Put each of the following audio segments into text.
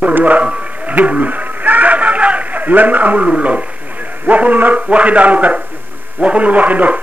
loolu war a am jublu lenn amul lu lool waxuñu nag waxi daanukat waxuñu waxi dof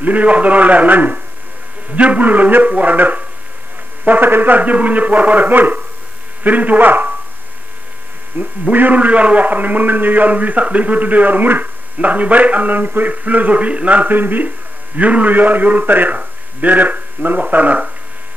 li ñuy wax danoo leer nañ jébbalu la ñëpp war a def parce que li tax jébbalu ñëpp war koo def mooy Serigne Touba bu yorul yoon woo xam ne mën nañ ñu yoon wii sax dañ koy tuddee yoon murid ndax ñu bari am na ñu koy philosophie naan Serigne bi yorul yoon yorul tarixa dee def nan waxtaanaat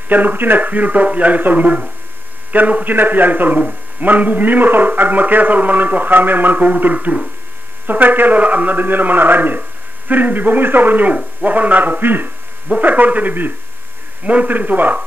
kenn ku ci nekk fii nu toog yaa ngi sol mbubb kenn ku ci nekk yaa ngi sol mbubb man mbubb mii ma sol ak ma kee sol mën nañ ko xàmmee man ko wutal tur su fekkee loolu am na dañ leen a mën a ràññee sëriñ bi ba muy soog a ñëw waxoon naa ko fii bu fekkoonte ni bii moom Sëriñ Tuubaa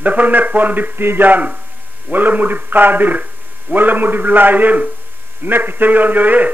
dafa nekkoon dib tiijaan wala mu dib xaadir wala mu dib laayeen nekk ca yoon yooyee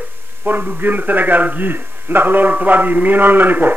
kon du génn Sénégal gii ndax loolu tubaab yi miinoon nañu ko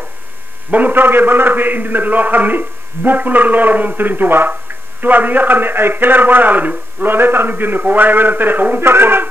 ba mu toogee ba nar fee indi nag loo xam ni bokkul ak loola moom Serigne Touba tubaab yi nga xam ne ay clairvoyant lañu loolee tax ñu génn ko waaye weneen tarixa wu mu takkoon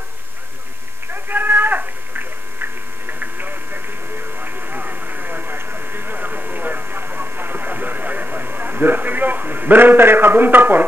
beneen tariqa bu mu toppoon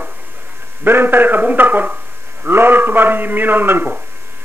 beneen tariqa bu mu toppoon loolu tubaab yi miinoon nañ ko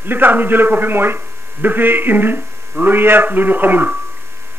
li tax ñu jële ko fi mooy dafay indi lu yees lu ñu xamul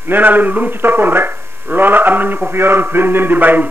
nee naa leen lu mu ci toppoon rek loola am na ñu ko fi yoroon fi leen di bàyyi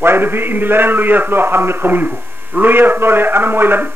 waaye dafay indi leneen lu yees loo xam ne xamuñu ko lu yees loolee ana mooy lan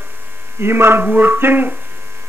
iman bu wóor cëng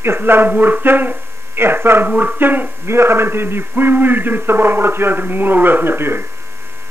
islam bu wóor cëng ihsaan bu wër cëng gi nga xamante ne bii kuy wuyu jëm sa borom wala ci yonente bi mënoo wees ñett yooyu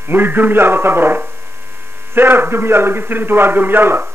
muy gëm yàlla sa borom seeras gëm yàlla gi Sëriñ Tuubaa gëm yàlla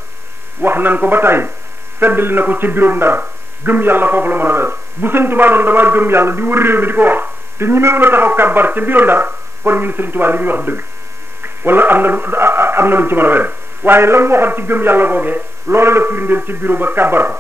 wax nan ko ba tàyyi feddali na ko ci biirum dara gëm yàlla foofu la mën a wees bu Sëriñ Tuubaa noonu damaa gëm yàlla di wër réew mi di ko wax te ñi meewu la taxaw kàbbar ca biiru ndar kon ñun Sëriñ Tuubaa li muy wax dëgg wala am na lu am na lu ci mën a wedd waaye la mu waxoon ci gëm yàlla googee loolu la firndeel ci bureau ba kàbbar fa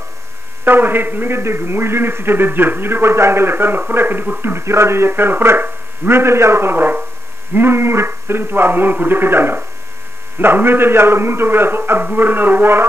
tawhid mi nga dégg muy l'unicité de Dieu ñu di ko jàngale fenn fu nekk di ko tudd ci rajo yeeg fenn fu nekk wéetal yàlla sunu borom nun murit Sëriñ Tuubaa moo ko jëkk a jàngal ndax wéetal yàlla mënut a weesu ak gouverneur woola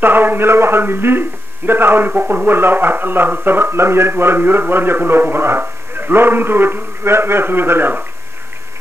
taxaw ni la waxal ni lii nga taxaw ni ko qul huwa allahu ahad allahu samad lam yalid walam yulad walam yakun lahu kufuwan ahad loolu mënut a weesu weesu wéetal yàlla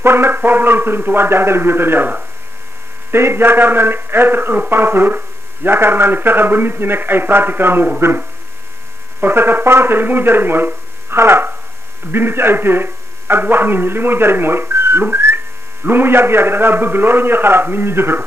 kon nag foofu la Sëriñ Tuubaa jàngale wéetal yàlla te it yaakaar naa ne être un penseur yaakaar naa ne fexe ba nit ñi nekk ay pratiquants moo ko gën parce que pensée li muy jariñ mooy xalaat bind ci ay téere ak wax nit ñi li muy jariñ mooy lu lu mu yàgg-yàgg da ngaa bëgg loolu ñuy xalaat nit ñi jëfe ko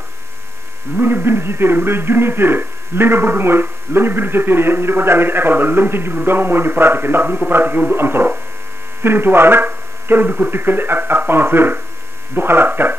lu ñu bind ci téere bu dee junni téere li nga bëgg mooy la ñu bind ci téere yi ñu di ko jàng ci école ba lañ ci jublu dong mooy ñu pratiquer ndax bu ñu ko pratiquer du am solo Serigne Touba nag kenn du ko tikkale ak ab penseur du xalaat kat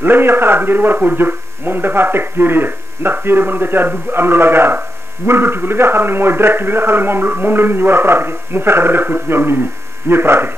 la ñuy xalaat ngir war koo jëf moom dafaa teg téere ya ndax téere mën nga caa dugg am lu la gaar wëlbatiku li nga xam ne mooy direct bi nga xam ne moom moom la nit ñi war a pratiquer mu fexe ba def ko ci ñoom nit ñi ñuy pratiquer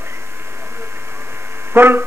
kon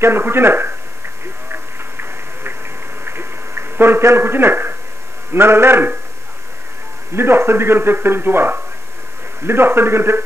kenn ku ci nekk kon kenn ku ci nekk na la leer ni li dox sa diggante ak Serigne Touba li dox sa diggante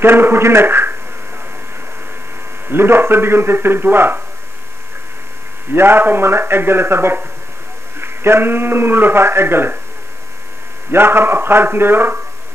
kenn ku ci nekk li dox sa diggante Sëriñ Tuubaa yaa ko mën a eggale sa bopp kenn mënu la faa eggale yaa xam ab xaalis nga yor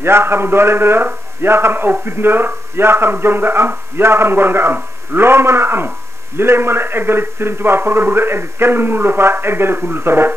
yaa xam doole nga yor yaa xam aw fit nga yor yaa xam jom nga am yaa xam ngor nga am loo mën a am li lay mën a eggale ci Serigne Touba fa nga bëgg a egg kenn mënu la faa eggale ku dul sa bopp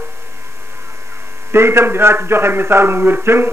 te itam dinaa ci joxe misaal mu wér cëng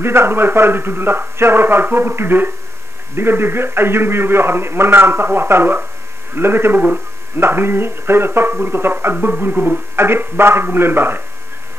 li tax du may faral di tudd ndax Cheikh Ibra Fall foo ko tuddee di nga dégg ay yëngu-yëngu yoo xam ne mën naa am sax waxtaan wa la nga ca bëggoon ndax nit ñi xëy na sopp guñ ko sopp ak bëgg guñ ko bëgg ak it baaxe gum leen baaxee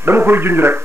dama koy junj rek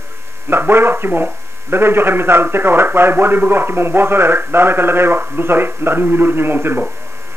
ndax booy wax ci moom da ngay joxe misaal ca kaw rek waaye boo dee bëgg a wax ci moom boo soree rek daanaka la ngay wax du sori ndax nit ñi dootuñu moom seen bopp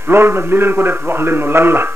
loolu nag li leen ko def wax leen nu lan la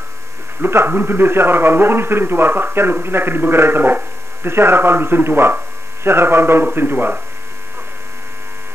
lu tax buñ tuddee Cheikh Rafal waxuñu Serigne Touba sax kenn ku ci nekk di bëgg a rey sa bopp te Cheikh Rafal du Serigne Touba Cheikh Rafal dongub Serigne Touba la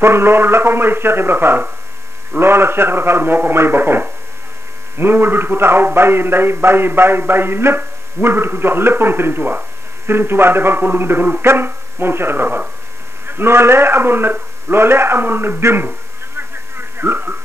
kon loolu la ko may Cheikh Ibra Fall loola Cheikh Ibra Fall moo ko may boppam mu wëlbatiku taxaw bàyyi ndey bàyyi bàyyi bàyyi lépp wëlbatiku jox léppam Serigne Touba Serigne Touba defal ko lu mu defalul kenn moom Cheikh Ibra Fall loolee amoon nag loolee amoon nag démb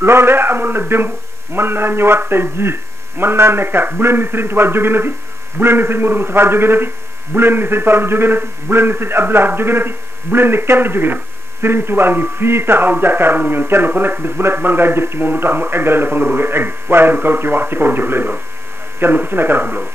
loolee amoon na démb mën naa ñëwaat tey jii mën naa nekkaat bu leen ni Serigne Touba jóge na fi bu leen ni sëñ Modou Moustapha jóge na fi bu leen ni sëñ Fallou jóge na fi bu leen ni sëñ Abdoulaye jóge na fi bu leen ni kenn jóge na fi Serigne Touba ngi fii taxaw jàkkaarloo ñun kenn ku nekk bis bu nekk mën ngaa jëf ci moom lu tax mu eggale la fa nga bëgg a egg waaye du kaw ci wax ci kaw jëf lay doon kenn ku ci nekk rafet loolu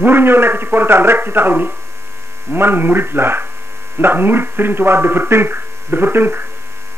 waruñoo nekk ci kontaan rek ci taxaw ni man murit laa ndax murit Serigne Touba dafa tënk dafa tënk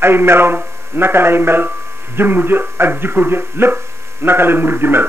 ay meloom naka lay mel jëmm ja ak jikko ja lépp naka lay murid di mel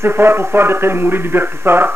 sifaatu sadiqil murid bi ixtisaar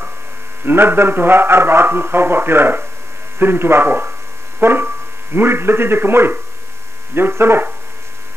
naddamtuha arbaatun xawfa ixtiraar Sëriñ Tuubaa ko wax kon murid la ca jëkk mooy yow ci sa bopp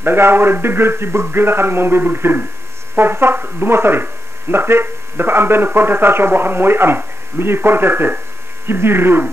da ngaa war a dëggal ci bëgg nga xam ne moom ngay bëgg sëriñ bi foofu sax du ma sori ndaxte dafa am benn contestation boo xam mooy am lu ñuy contester ci biir réew mi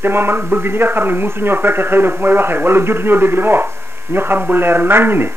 te ma man bëgg ñi nga xam ne mosuñoo fekke xëy na fu may waxee wala jotuñoo dégg li ma wax ñu xam bu leer naññ ne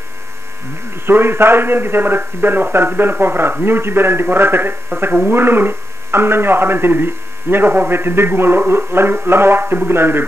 sooy saa yu ngeen gisee ma def ci benn waxtaan ci benn conférence ñëw ci beneen di ko répété parce que wóor na ma ni am na ñoo xamante ni bii ña nga foofee te dégguma lo lañu la ma wax te bëgg naa ñu dégg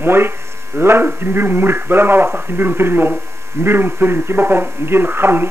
mooy lan ci mbirum murit bala ma wax sax ci mbirum sëriñ moomu mbirum sëriñ ci boppam ngeen xam ni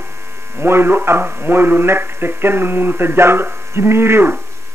mooy lu am mooy lu nekk te kenn mënut a jàll ci mii réew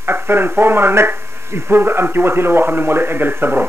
ak feneen foo mën a nekk il faut nga am ci wasila woo xam ne moo lay eggale ci sa borom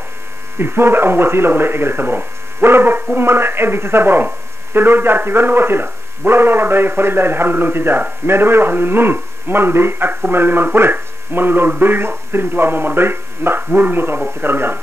il faut nga am wasila wu lay eggale ci sa borom wala boog ku mën a egg ci sa borom te doo jaar ci wenn wasila bu la loola doyee fa lillahi alhamdu na nga ci jaar mais damay wax ni nun man day ak ku mel ni man ku ne man loolu doy ma Sëriñ Tuubaa moo ma doy ndax wóolu ma sama bopp ci kanam yàlla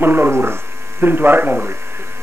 man loolu wóor na Sëriñ Tuubaa rek moo ma doy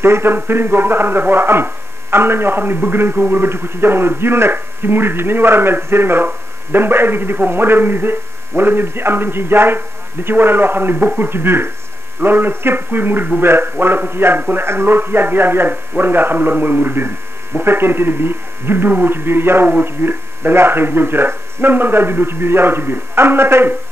te itam sëriñ googu nga xam ne dafa war a am am na ñoo xam ne bëgg nañ ko wëlbatiku ci jamono jii nu nekk ci murid yi ni ñu war a mel ci seen melo dem ba egg ci di ko moderniser wala ñu di ci am luñ ciy jaay di ci wane loo xam ne bokkul ci biir loolu nag képp kuy murid bu bees wala ku ci yàgg ku ne ak loolu ci yàgg yàgg yàgg war ngaa xam lan mooy muridisme bu fekkente ni bii juddoowoo ci biir yarowoo ci biir da ngaa xëy ñëw ci rek même mën ngaa juddoo ci biir yaroo ci biir am na tey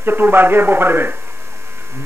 ca Touba gee boo fa demee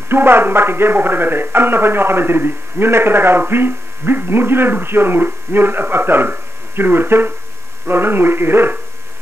Touba ak Mbacke gee boo fa demee tey am na fa ñoo xamante ni bi ñu nekk Dakar fii bi mu jilee dugg ci yoonu murid ñoo leen ëpp ab taalibe ci lu wér cëng loolu nag mooy erreur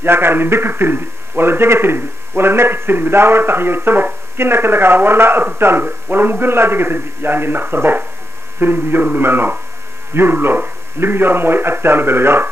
yaakaar ni dëkk sëriñ bi wala jege sëriñ bi wala nekk ci sëriñ bi daa war a tax yow sa bopp ki nekk Dakar war laa ëpp taalibe wala mu gën laa jege sëriñ bi yaa ngi nax sa bopp sëriñ bi yorul lu mel noonu yorul loolu li mu yor mooy ak taalibe la yor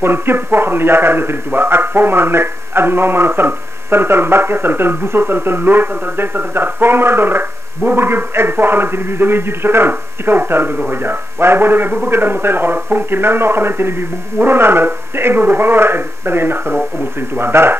kon képp koo xam ne yaakaar na sëriñ Tuubaa ak foo mën a nekk ak noo mën a sant santal Mbàkke santal Buso santal Loo santal Jeng santal Jaxate koo mën a doon rek boo bëggee egg foo xamante ni bii da ngay jiitu ca kanam ci kaw taal bi nga koy jaar waaye boo demee ba bëgg a dem say loxo nag fonki mel noo xamante ni bii bu waroon naa mel te egg ko fa nga war a egg da ngay nax sa bopp amul sëñ Tuubaa dara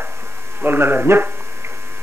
loolu na leer ñëpp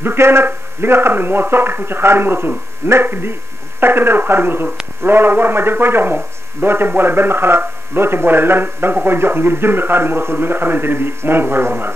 du tee nag li nga xam ne moo soqiku ci xaadimu rasul nekk di takk nderu xaadimu rasul loola war ma jël koy jox moom doo ca boole benn xalaat doo ca boole lan da ko koy jox ngir jëmmi xaadimu rasul mi nga xamante ni bii moom nga koy war maal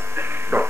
donc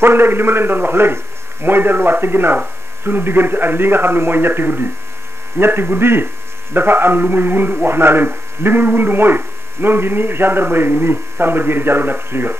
kon léegi li ma leen doon wax léegi mooy delluwaat ci ginnaaw suñu diggante ak li nga xam ne mooy ñetti guddi yi ñetti guddi yi dafa am lu muy wund wax naa leen ko li muy wund mooy noonu ngi nii gendarmerie ngi nii Samba Diéry Diallo nekk suñu yor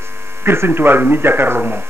kër sëñ Tuubaa bi nii jàkkaarloo moom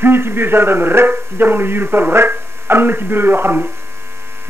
fii ci biir gendarmerie rek ci jamono yi ñu toll rek am na ci bureau yoo xam ni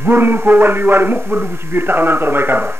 góor mun koo wàllu waale mukk ba dugg ci biir taxaw naan toro may kàbbar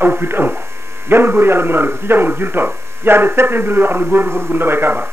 aw fit am ko genn góor yàlla mën naa ne ko ci jamono ji ñu toll yaa de certains bureaux yoo xam ne góor du fa dugg damay kàbbar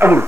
amul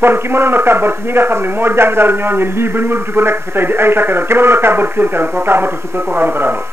kon ki mënoon a kàbbar ci ñi nga xam ne moo jàngal ñooñu lii ba ñu wëlbati ko nekk fi tey di ay sakkanam ki mënoon a kàbbar ci seen kanam koo kaamata sukka koo kaamata raamal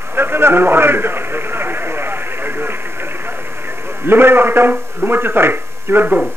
nan waxante li may wax itam du ma ci sori ci wet googu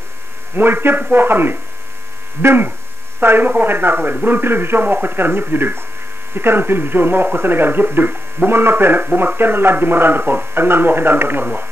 mooy képp koo xam ni démb saa yu ma ko waxee dinaa ko wedd bu doon télévision ma wax ko ci kanam ñëpp ñu dégg ko ci kanam télévision ma wax ko Sénégal gi yëpp dégg ko bu ma noppee nag bu ma kenn laaj di ma rendre compte ak naan ma waxee daan ko ma doon wax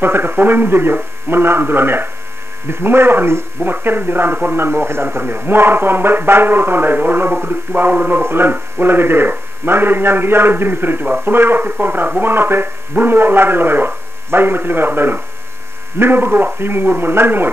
parce que fa may mujj ak yow mën naa am du la neex bis bu may wax nii bu ma kenn di rendre compte naan ma waxee daan ko ni wax moo xam sama mbay bàyyi wala sama ndey wala noo bokk dëkk Tuubaa wala noo bokk lenn wala nga jege ba maa ngi lay ñaan ngir yàlla jëmmi Sëriñ Tuubaa su may wax ci conférence bu ma noppee bul ma wax laajal la may wax bàyyi ma ci li may wax doy na li ma bëgg a wax fii mu wóor ma nañ mooy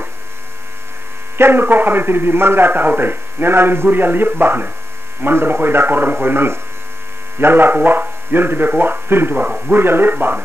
kenn koo xamante ni bii mën ngaa taxaw tey nee naa leen góor yàlla yépp baax ne man dama koy d'accord dama koy nangu yàllaa ko wax yonent bee ko wax Serigne Touba ko góor yàlla yépp baax ne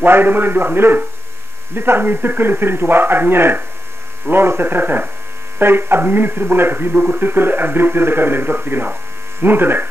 waaye dama leen di wax ni leen li tax ñuy tëkkale Serigne Touba ak ñeneen loolu c'est très simple tey ab ministre bu nekk fii doo ko tëkkale ak directeur de cabinet bi topp ci ginnaaw mënut a nekk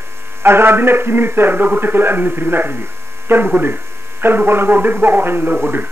agent bi nekk ci ministère bi doo ko tëkkale ak ministre bi nekk ci biir kenn du ko dégg xel du ko nangoo dégg boo ko waxee ñu la ko dégg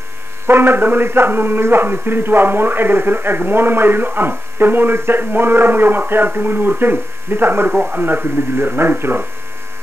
kon nag dama ni tax nun nuy wax ni Sëriñ Tuubaa moo nu eggale sunu egg moo nu may li nu am te moo nu ca moo nu ramu yow ma xiyam te muy lu wóor cëng li tax ma di ko wax am naa firnde ju leer nañ ci loolu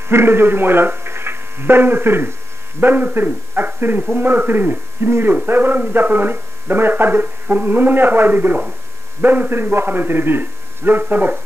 firnde jooju mooy lan benn sëriñ benn sëriñ ak sëriñ fu mu mën a sëriñ ci mii réew say wala ñu jàppe ma ni damay xajjal pour nu mu neex waaye dégg lox bi benn sëriñ boo xamante ne bii yow sa bopp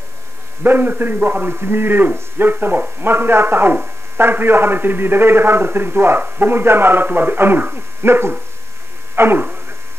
benn sëriñ boo xam ne ci mii réew yow sa bopp mas ngaa taxaw tànk yoo xamante ni bii da ngay défendre Serigne Touba ba mu jàmmaar la Touba bi amul nekkul amul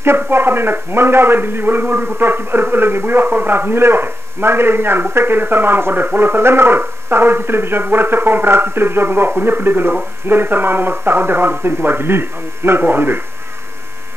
képp koo xam ne nag mën ngaa weddi lii wala nga wëlbati ko toog ci ërëb ëllëg ni buy wax conférence nii lay waxe maa ngi lay ñaan bu fekkee ne sa maama ko def wala sa lem na ko def taxawal ci télévision bi wala sa conférence ci télévision bi nga wax ko ñëpp déggandoo ko nga ni sa maama ma taxaw défendre Serigne Touba ci lii na nga ko wax ñu dégg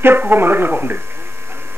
képp ku ko mën rek na ko wax ñu dégg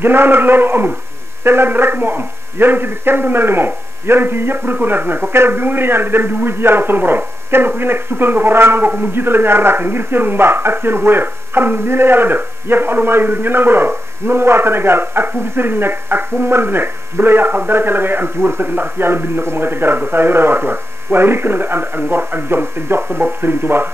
ginnaaw nag loolu amul te lan rek moo am yonent bi kenn du mel ni moom yonent yi yëpp reconnaître nañ ko keroog bi muy riñaan di dem di wuy ji yàlla sunu borom kenn ku ci nekk sukkal nga ko raama nga ko mu jiitale ñaari rakk ngir seenu mbaax ak seenu wéyal xam ni lii la yàlla def yëf alumaa yurit ñu nangu lool nun waa Sénégal ak fu fi sëriñ nekk ak fu mu mën di nekk du la yàqal dara ca la ngay am ci wërsëg ndax ci yàlla bind na ko ma nga ca garab ga saa yore waat ci waat waaye rikk na nga ànd ak ngor ak jom te jox sa bopp Serigne Touba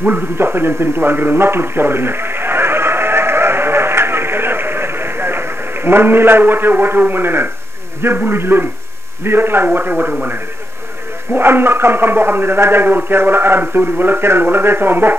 wul bi ko jox sa ñoom Serigne Touba ngir natt la ci coro bi nekk man nii laay woote woote wu ma neneen jébbalu ji leen lii rek laay woote woote wu ma leneen ku am na xam-xam boo xam ne da ngaa jàngi woon keer wala Arabie Saoudite wala keneen wala ngay sama mbokk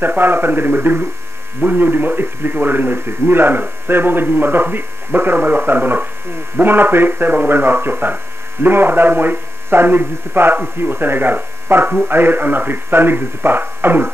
c'est pas la peine nga di ma déglu bul ñëw di ma expliquer wala dañ ma expliquer nii laa mel say boo nga jiñ ma dof bi ba keroog may waxtaan ba noppi mm. bu ma noppee say boo nga bañ ma wax ci waxtaan li ma wax daal mooy ça n'existe pas ici au Sénégal partout ailleurs en Afrique ça n'existe pas amul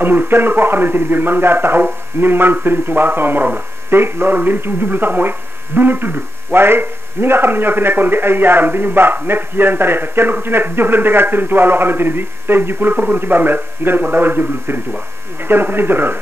amul kenn koo xamante ni bii mën ngaa taxaw ni man Serigne Touba sama morom la te it loolu liñ ci jublu sax mooy du ñu tudd waaye ñi nga xam ne ñoo fi nekkoon di ay yaaram di ñu baax nekk ci yeneen tarixa kenn ku ci nekk jëflante ak Serigne Touba loo xamante ni bii tey jii ku la fëggoon ci bàmmeel nga ne ko dawal jëblu Serigne Touba kenn ku ci jëflante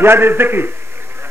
yaa des dëkk yi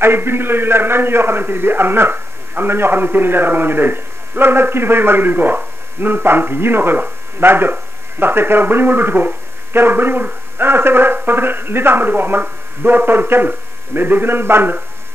ay bind la yu leer nañ yoo xamante ni bii am na am na ñoo xam ne seen i leer ma nga ñu denc loolu nag kilifa yu mag yi duñ ko wax nun pànk yii noo koy wax daa jot ndaxte keroog ba ñu wëlbati ko keroog ba ñu wëlbati ah c'est vrai parce que li tax ma di ko wax man doo tooñ kenn mais dégg nañ bànd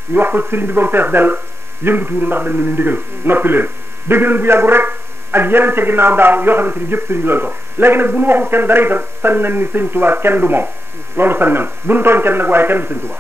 ñu wax ko sëriñ bi ba mu fees dell yëngatuwul ndax dañ leen ndigal noppi leen dégg nañ bu yàggul rek ak yeneen ca ginnaaw daaw yoo xamante ni yëpp sëñ bi lañ ko léegi nag bu ñu waxul kenn dara itam sañ nañ ni sëñ Tuubaa kenn du moom loolu sañ nañ bu ñu tooñ kenn nag waaye kenn du sëñ Tuubaa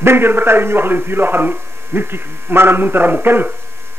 dégg ngeen ba tey yi ñu wax leen fii loo xam ni nit ki maanaam mënut a ramu kenn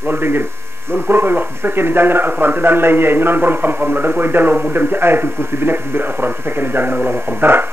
loolu dégg ngeen loolu ku la koy wax bu fekkee ne jàng na alxuraan te daan lay yee ñu naan borom xam-xam la da nga koy delloo mu dem ci ayatul kursi bi nekk ci biir alxuraan su fekkee ne jàng na wala nga xam dara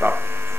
waaw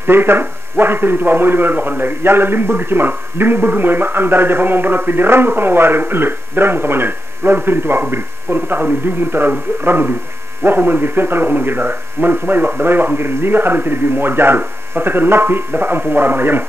te itam waxi Serigne Touba mooy li ma leen waxoon léegi yàlla li mu bëgg ci man li mu bëgg mooy ma am daraja fa moom ba noppi di ramm sama waa réew ëllëg di ramm sama ñoñ loolu Serigne Touba ko bind kon ku taxaw ni diw mënut a raw ramm diw waxuma ngir fénqal waxuma ngir dara man su may wax damay wax ngir li nga xamante ne bii moo jaadu parce que noppi dafa am fu mu war a mën a yem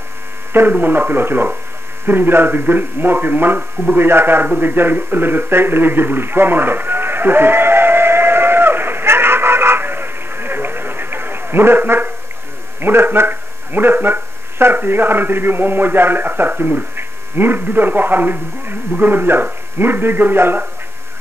kenn du ma noppiloo ci loolu Serigne bi daal fi gën moo fi man ku bëgg a yaakaar bëgg a jariñu ëllëg ak tey da ngay jébbalu koo mën a doon toujours mu des nag mu des nag mu des nag sart yi nga xamante ni bii moom mooy jaarale ak sart ci murid murid du doon koo xam ne du gëm a di yàlla murid day gëm yàlla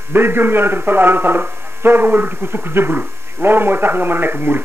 day gëm yonente bi sallallahu alayhi wa sallam soog a wëlbati ko sukk jëblu loolu mooy tax nga mën a nekk murid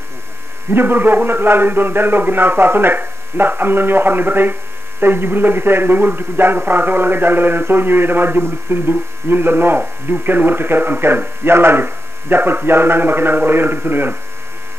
njëbal googu nag laa leen doon delloo ginnaaw saa su nekk ndax am na ñoo xam ne ba tey tey ji buñ la gisee nga wëlbati ko jàng français wala nga jàng leneen soo ñëwee damaa jëblu sëñ diw ñun la non diw kenn wërta kenn am kenn yàllaa ngi jàppal ci yàlla nanga ma ki nanga wala yonente bi sunu yonent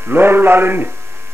loolu laa leen ni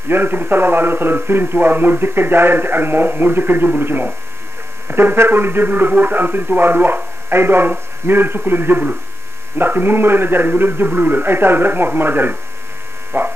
yonent bi sallallahu alayhi wa sallam Sëriñ Tuubaa moo jëkk a jaayante ak moom moo jëkk a jébbalu ci moom te bu fekkoon ni jébbalu dafa wërta am Sëriñ Tuubaa du wax ay doom ñu leen sukk leen jébbalu ndaxte mënu ma leen a jariñ bu leen jébbalu leen ay taalibe rek moo fi mën a jariñ waaw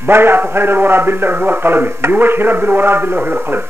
bàyyaatu xayral wara bil lawhi wal qalami li wajhi rabbil wara bil lawhi wal qalami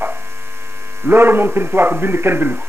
waaw loolu moom Sëriñ Tuubaa ko bind kenn bind ko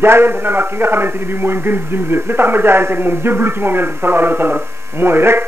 jaayante na ma ki nga xamante ni bii mooy ngën jëm li tax ma jaayante ak moom jébbalu ci moom yonent bi sallallahu alayhi wa sallam mooy rek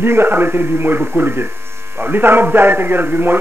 lii nga xamante ne bii mooy bëgg koo liggéey waaw li tax ma jaayante ak yonent bi mooy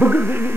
bëgg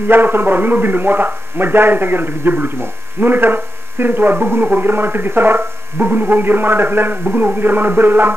yàlla sunu borom mi ma bind moo tax ma jaayante ak yonent bi jébbalu ci moom noonu itam Sëriñ Tuubaa bëgguñu ko ngir mën a tëgg sabar bëgguñu ko ngir mën a def lenn bëgguñu ko ngir mën a bëri làmb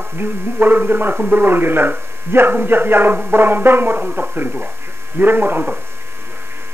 wala ngir mën a football wala ngir lenn jeex bu mu jeex yàlla boromam dong moo tax ñu topp Sëriñ Tuubaa lii rek moo tax ñu topp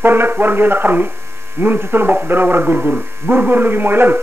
kon nag war ngeen a xam ni nun ci sunu bopp dana war a góorgóorlu góorgóorlu gi mooy lan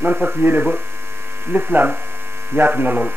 nan fas yéene ba l'islam yaatu na lool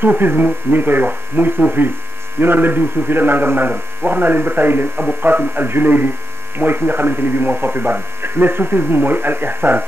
soufisme ñu ngi koy wax muy soufi ñu naan la diw soufi la nangam nangam wax naa leen ba tàyyi leen Abu Qasim al Junayd mooy ki nga xamante ni bi moo soppi baat bi mais soufisme mooy al ihsan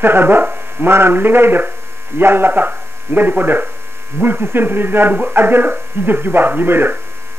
fexe ba maanaam li ngay def yàlla tax nga di ko def bul ci séntu ni dinaa dugg àjjana ci jëf ju baax yi may def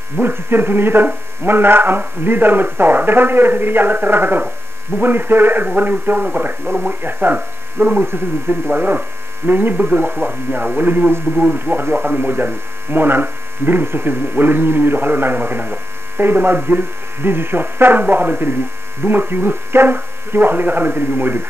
bul ci séntu ni itam mën naa am lii dal ma ci sawara defal li ngay def ngir yàlla te rafetal ko bu fa nit teewee ak bu fa niwul teew na ko teg loolu mooy ihsan loolu mooy soufisme bi Sëriñ Tuubaa yoroon mais ñi bëgg a wax wax ji ñaaw wala ñu bëgg a wëlbati wax joo xam ne moo jàll moo naan mbirum soufisme wala ñii ni ñuy doxale nangam ak nangam tey damaa jël décision ferme boo xamante ne bi du ma ci rus kenn ci wax li nga xamante ne bi mooy dëgg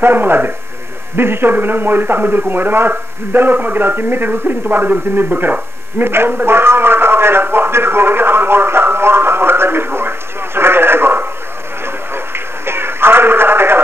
ferme laa jël décision bi nag mooy li tax ma jël ko mooy damaa delloo sama ginnaaw ci météo bu Serigne Touba dajoon ci néeg ba keroog. mit ba mu daje waaw loolu mën a taxaw tey nag wax dëgg boobu nga xam ne moo doon tax moo doon tax mu la daj mit boobu su fekkee ay góor xanaa li ma tax a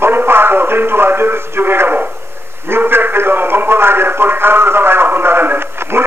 ba mu faatoo sëñ Tuubaa dellu si jógee Gabon ñëw fekk fi doomam ba mu ko laajee daf ko ne alal la sa baay wax bu ngaa dem mu ne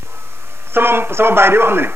sama sama baay di wax na ne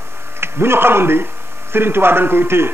bu ñu xamoon de Serigne Touba dañ koy téye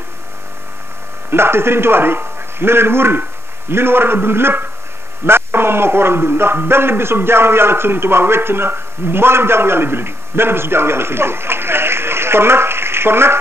ndaxte Serigne Touba de ne leen wóor ni li nu war a dund lépp daa moom moo ko waroon dund ndax benn bisu jaamu yàlla Serigne Touba wecc na mboolem jaamu yàlla jullit yi benn bisu jaamu yàlla Serigne Touba kon nag kon nag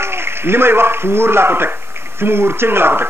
li may wax fu wóor laa ko teg fi mu wóor cëng laa ko teg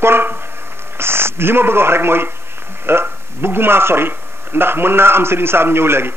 kon li ma bëgg a wax rek mooy euh, bëgguma sori ndax mën naa am Serigne Sam ñëw léegi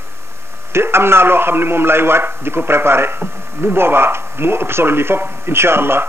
te am naa loo xam ne moom lay waaj di ko préparer bu boobaa moo ëpp solo lii fop incha allah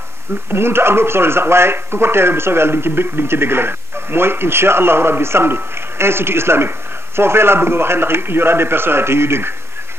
mënut a am lu ëpp solo lii sax waaye ku ko teewee bu soobee yàlla di nga ci dégg di nga ci dégg leneen mooy incha allahu rabbi samedi institut islamique foofee laa bëgg a waxee ndax il y aura des personnalités yuy dégg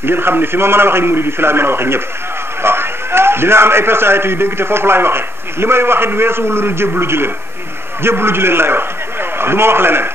ngeen xam ne fi ma mën a waxee murid yi fi laay mën a waxee ñëpp waaw dina am ay personnalités yu dégg te foofu laay waxee. li may wax it weesuwul lu dul jébbalu ji leen jébbalu ji leen laay wax waaw du ma wax leneen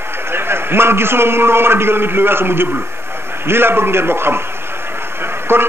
man gisuma mun lu ma mën a digal nit lu weesu mu jébbalu lii laa bëgg ngeen bokk xam kon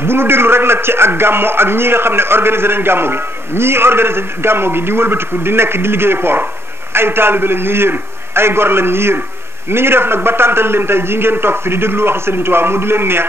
bu nu déglu rek nag ci ak gàmmo ak ñi nga xam ne organiser nañ gàmmo gi ñii organiser gàmmo gi di wëlbatiku di nekk di liggéey koor ay taalibe lañ ni yéen ay gor lañ ni yéen ni ñu def nag ba tàntal leen tey jii ngeen toog fi di déglu waxi Sëriñ Tuubaa mu di leen neex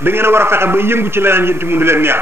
da ngeen a war a fexe ba yëngu ci leneen yéen ti mu di leen neex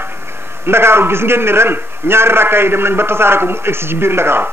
ndakaaru gis ngeen ni ren ñaari rakka yi dem nañ ba tasaare ko mu egsi ci biir ndakaaru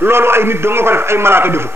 loolu ay nit doo nga ko def ay malaaka defu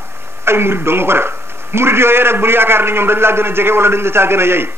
ay murit doo nga ko def murit yooyu rek bul yaakaar ni ñoom dañ laa gën a jege wala dañ la caa gën a yey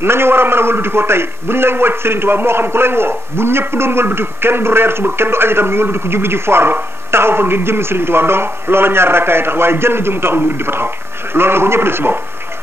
nañu war a mën a wëlbatikoo tey buñ lay woo ci Serigne Touba moo xam ku lay woo bu ñëpp doon wëlbatiku kenn du reer suba kenn du añ itam ñu wëlbatiku jubli ji foire ba taxaw fa ngir jëmmi Serigne Touba donc loola ñaari rakka yi tax waaye jënn jëmu taxul murit di fa taxaw loolu na ko ñëpp def si bopp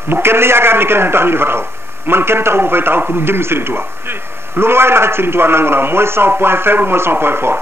bu kenn yaakaar ni keneen tax ñu di fa taxaw man kenn taxu ma fay taxaw ku dul jëmmi Serigne Touba lu ma waaye naxaj Serigne Touba nangu naa mooy sama point faible mooy sama point fort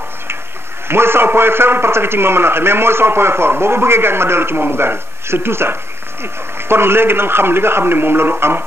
mooy sama point faible parce que ci ma mën a mais mooy sama point fort boo ma bëggee gaañ ma dellu ci moom mu gaañ c'est tout ça kon léegi nan xam li nga xam ne moom la ñu am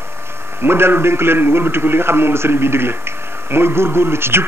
ma dellu dénk leen mu wëlbatiku li nga xam ne moom la Serigne bi digle mooy góorgóorlu ci jub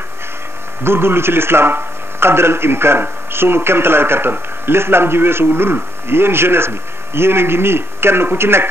góorgóorlu ci l'islam qadral imkaan sunu kemtalaay kattan l'islam ji weesuwu ludul yéen jeunesse bi yéen a ngi nii kenn ku ci nekk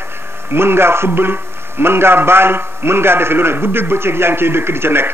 mën ngaa football mën ngaa baali mën ngaa defe lu ne bu dégg bëccëg yaa ngi cay dëkk di ca nekk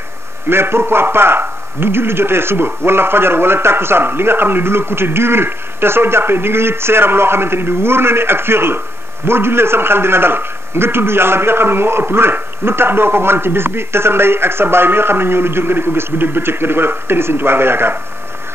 mais pourquoi pas bu julli jotee suba wala fajar wala tàkkusaan li nga xam ne du la coûter dix minutes te soo jàppee di nga yëg seeram loo xamante ni bi wóor na ne ak féex la boo jullee sam xel dina dal nga tudd yàlla bi nga xam ne moo ëpp lu ne lu tax doo ko man ci bis bi te sa ndey ak sa baay mi nga xam ne ñoo la jur nga di ko gis bu dégg bëccëg nga di ko def te ni Sëñ Tuubaa nga yaakaar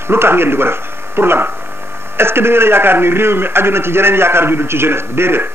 lu tax ngeen di ko def pour lan est-ce que da ngeen a yaakaar ni réew mi aju na ci yeneen yaakaar ju dul ci jeunesse bi déedéet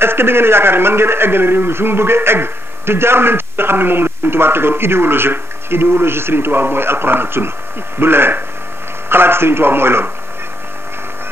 est-ce que da ngeen a yaakaar ne mën ngeen a eggale réew mi fi mu bëgg a egg te jaaru leen ci nga xam ne moom la Serigne Touba tegoon idéologie idéologie Serigne Touba mooy alxuraan ak sunna du leneen xalaat Serigne Touba mooy loolu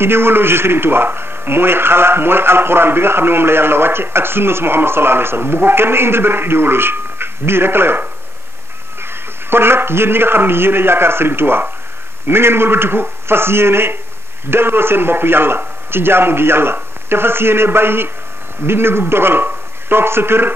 idéologie Serigne Touba mooy xalaat mooy alxuraan bi nga xam ne moom la yàlla wàcce ak sunna su Muhammad sallallahu alayhi wa sallam bu ko kenn indil benn idéologie bii rek la yor kon nag yéen ñi nga xam ne yéen a yaakaar Serigne Touba na ngeen wëlbatiku fas yéene delloo seen bopp yàlla ci jaamu gi yàlla te fas yéene bàyyi di négub dogal toog sa kër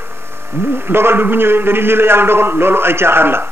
dogal bi bu ñëwee nga ni lii la yàlla dogal loolu ay caaxaan la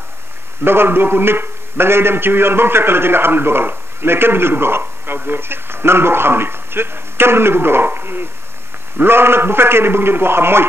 dogal doo ko nég da ngay dem ci yoon ba mu fekk la ci nga xam ne dogal la mais kenn du négub dogal nan boo ko xam li kenn du négub dogal loolu nag bu fekkee ni bëgg ngeen koo xam mooy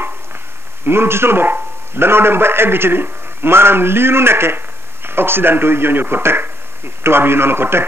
nun ci suñu bopp danoo dem ba egg ci ni maanaam lii nu nekke occidentaux yi ñoo ñu ko teg tubaab yi noonu ko teg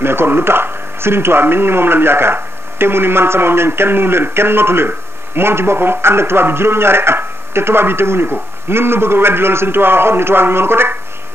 mais kon lu tax Serigne Touba mi ñu moom lañ yaakaar te mu ni man sama ñooñ kenn mënu leen kenn notu leen moom ci boppam ànd ak tubaab bi juróom-ñaari at te tubaab yi teguñu ko nun nu bëgg a weddi loolu sëñ tubaab waxoon ni tubaab bi mënu ko teg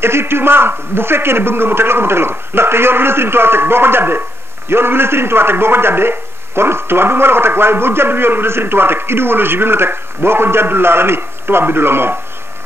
effectivement bu fekkee ne bëgg nga mu teg la ko mu teg la ko ndaxte yoon wi la sëriñ tubaab teg boo ko jaddee yoon wi la sëriñ tubaab teg boo ko jaddee kon tubaab bi moo la ko teg waaye boo jaddul yoon wi la sëriñ tubaab teg idéologie bi mu la teg boo ko jaddul laa la ni tubaab bi du la moom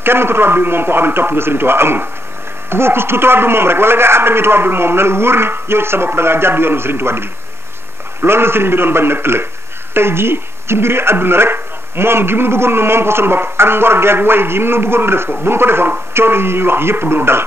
kenn ku tubaab bi moom koo xam ne topp nga sëriñ tubaab amul ku ko ku tubaab bi moom rek wala nga ànd ak ñu tubaab bi moom na la wóor ni yow ci sa bopp da ngaa jàdd yoonu Serigne Touba digli loolu la sëriñ bi doon bañ nag ëllëg tey jii ci mbiri àdduna rek moom gi mu bëggoon nu moom ko suñu bopp ak ngor geeg way gi mu bëggoon nu def ko bu ñu ko defoon coono yi ñuy wax yépp du dal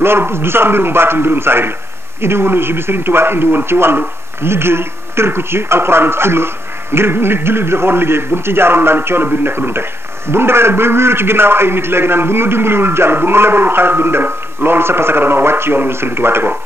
loolu du sax mbirum baatin mbirum saayir la idéologie bi Serigne Touba indi woon ci wàllu liggéey tër ko ci alxuraan ak sunna ngir nit jullit bi dafa woon liggéey bu ñu ci jaaroon laa ni coono bi nekk duñ teg bu ñu demee nag bay wéeru ci ginnaaw ay nit léegi naan bu ñu dimbaliwul jàll bu ñu lebalul xaalis duñ dem loolu c'est parce que danoo wàcc yoon wi Serigne Touba te ko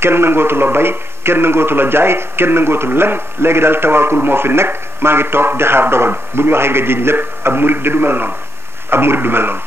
kenn nangootu la bay kenn nangootu la jaay kenn nangootu la lem léegi daal tawaakul moo fi nekk maa ngi toog di xaar dogal bi bu ñu waxee nga jiñ lépp ab murit de du mel noonu ab murit du mel noonu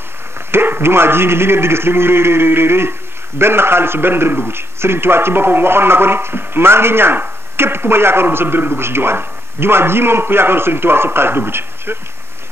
te jumaa jii ngi li ngeen di gis li muy rëy rëy rëy rëy benn xaalisu benn dërëm dugg ci Serigne Touba ci boppam waxoon na ko ni maa ngi ñaan képp ku ma yaakaaroon sa dërëm dugg ci jumaa ji jumaa jii moom ku yaakaaroon Serigne Touba su xaalis dugg ci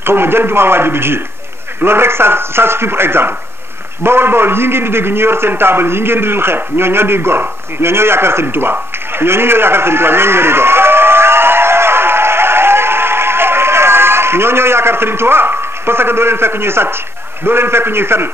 xaw ma jan jumaa waa ji du ji loolu rek ça ça suffit pour exemple bawol bawol yi ngeen di dégg ñu yor seen taabal yi ngeen di leen xeeb ñoo ñoo di gor ñoo ñoo yaakaar seen tubaab ñoo ñu ñoo yaakaar seen tubaab ñoo ñu ñoo di gor ñoo ñoo yaakaar seen tubaab parce que doo leen fekk ñuy sàcc doo leen fekk ñuy fenn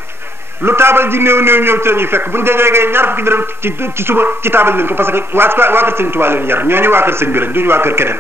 lu taabal ji néew néew ñëw ci la ñuy fekk bu ñu dajee ngay ñaar fukki dërëm ci ci suba ci taabal leen ko parce que waa waa kër sëñ Tuubaa leen yar ñooñu waa kër sëñ bi lañ duñu waa kër keneen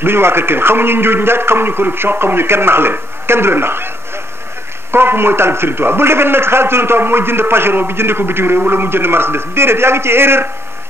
duñu waa kër keneen xamuñu njuuj njaaj xamuñu corruption xamuñu kenn nax leen kenn du leen nax kooku mooy talib Serigne Touba bul defee nag xaalis Serigne Touba mooy jënd Pajero bi jënd ko bitim réew wala mu jënd Mercedes bi déedéet yaa ngi ci erreur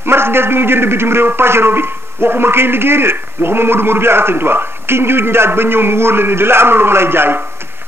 Mercedes bi mu jënd bitim réew Pajero bi waxuma kay liggéey de waxuma Modou Modou bi yaakaar Serigne Touba ki njuuj njaaj ba ñëw mu wóor la ni di la am na lu mu lay jaay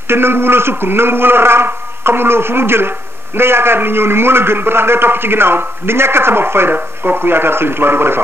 te nanguwul a sukk nanguwul a raam xamuloo fu mu jëlee nga yaakaar ni ñëw ni moo la gën ba tax ngay topp ci ginnaawam di ñàkkat sa bopp fayda kooku yaakaar Serigne Touba du ko def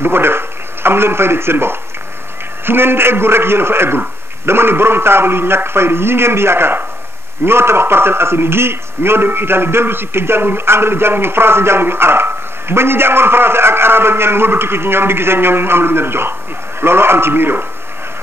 du ko def am leen fayda ci seen bopp fu ngeen eggul rek yéen a fa eggul dama ni borom taabal yu ñàkk fayda yi ngeen di yaakaar ñoo tabax Parcelles Assainies gii ñoo dem Italie dellu si te jànguñu anglais jànguñu français jànguñu arabe ba ñu jàngoon français ak arabe ak ñeneen wëlbatiku ci ñoom di gisee ñoom ñu am lu ñu leen jox looloo am ci biir réew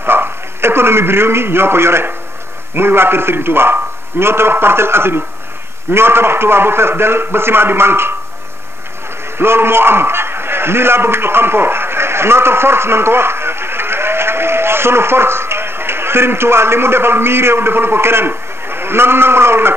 waaw économie bi réew mi ñoo ko yore muy waa kër Serigne Touba ñoo tabax Parcelles Assainies ñoo tabax Touba ba fees del ba ciment bi manqué loolu moo am lii laa bëgg ñu xam ko notre force nañ ko wax sunu force Serigne Touba li mu defal mii réew defalu ko keneen nanu nangu loolu nag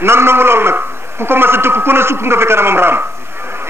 nanu nangu loolu nag ku ko mas a tëkk ku ne sukk nga fi kanamam raam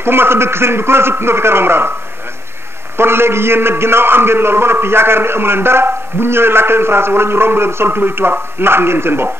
ku mas a dëkk Serigne bi ku ne sukk nga fi kanamam raam kon léegi yéen nag ginnaaw am ngeen loolu ba noppi yaakaar ne amu leen dara bu ñu ñëwee làkk leen français wala ñu romb leen sol tubay tubaab nax ngeen seen bopp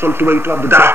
sol tubay tubaab du dara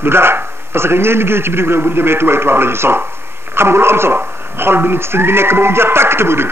du dara parce que ñay liggéey ci bitim réew bu ñu demee tubaab tubaab la ñuy solo xam nga lu am solo xol bi nit sëñ bi nekk ba mu jar tàkk te muy dëgg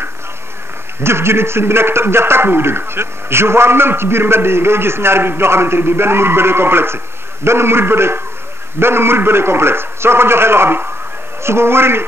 jëf ji nit sëñ bi nekk jar tàkk ba muy dëgg je vois même ci biir mbedd yi ngay gis ñaari nit ñoo xamante ne bii benn murid ba day complexé benn murid ba day benn murid ba day complexe soo ko joxee loxo bi su ko wóoree ni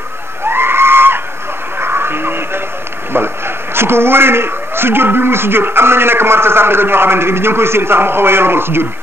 bale su ko wóoree ni su jot bi muy su jot am na ñu nekk marché Sandaga ñoo xamante ni bi ñu ngi koy séen sax mu xaw a yolomal su jot bi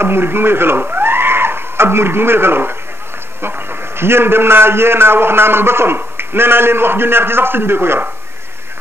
ab murid nu muy defee loolu ab murid nu muy defee loolu yéen dem naa yee naa wax naa man ba sonn nee naa leen wax ju neex ci sax sëñ bi ko yor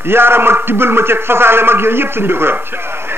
yaara ma tibbal ma ceeg fasaale mag yooyu yëpp sëñ bi ko yor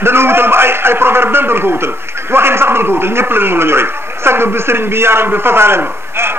dana wutal ba ay ay proverbe dan doon ko wutal waxin sax doon ko wutal ñëpp lañ moom la ñu roy sang bi sëriñ bi yaaram bi fasaaleel ma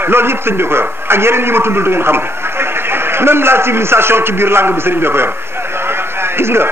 loolu yëpp sëñ bi ko yor ak yeneen yi ma tuddul da ngeen xam ko même la civilisation ci biir langue bi sëriñ bi ko yor gis nga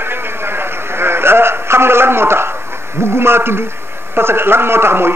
xam nga lan moo tax bëgguma tudd parce que lan moo tax mooy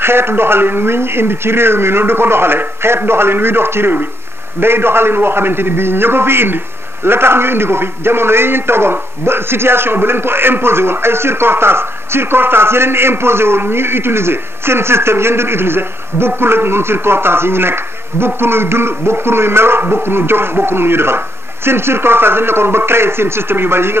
xeetu doxalin wi ñu indi ci réew mi noonu di ko doxalee xeetu doxalin wi dox ci réew mi day doxalin woo xamante ni bii ña ko fi indi la tax ñu indi ko fi jamono yi ñu toogoon ba situation ba leen ko imposé woon ay circonstances circonstances yi leen di imposé woon ñuy utiliser seen système yéen doon utiliser bokkul ak ñun circonstances yi ñu nekk bokku nuy dund bokku nuy melo bokku nu jom bokku nu ñu defal seen circonstances yi nekkoon ba créer seen système yu bari yi nga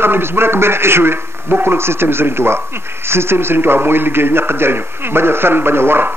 xam ne bis bu nekk benn échoué bokkul ak système Serigne Touba système Serigne Touba mooy liggéey ñaq jariñu bañ a fen bañ a war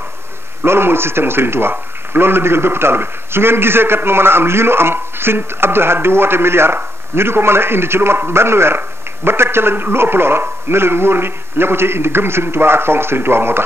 loolu mooy système u Serigne Touba loolu la digal bépp taalibe su ngeen gisee kat nu mën a am lii nu am Serigne Abdou Ahad di woote milliard ñu di ko mën a indi ci lu mat benn weer ba teg ca lañ lu ëpp loola ne leen wóor ni ña ko cay indi gëm Serigne Touba ak fonk Serigne Touba moo tax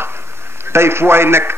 tey fu waay nekk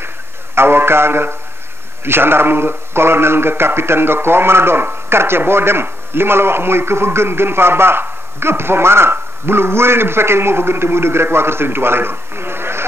avocat nga gendarme nga colonel nga capitaine nga koo mën a doon quartier boo dem li ma la wax mooy ka fa gën gën faa baax gëpp fa maanaam bu la wóoree ne bu fekkee moo fa gën te muy dëgg rek waa kër Serigne Touba lay doon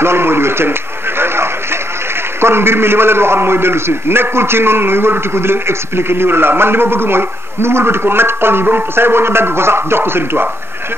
loolu mooy li wér cëng kon mbir mi li ma leen waxoon mooy dellu si nekkul ci noonu nuy wëlbatiku di leen expliquer lii wala laa man li ma bëgg mooy nu wëlbatiku naj xol yi ba mu say boo ñu dagg ko sax jox ko Serigne Touba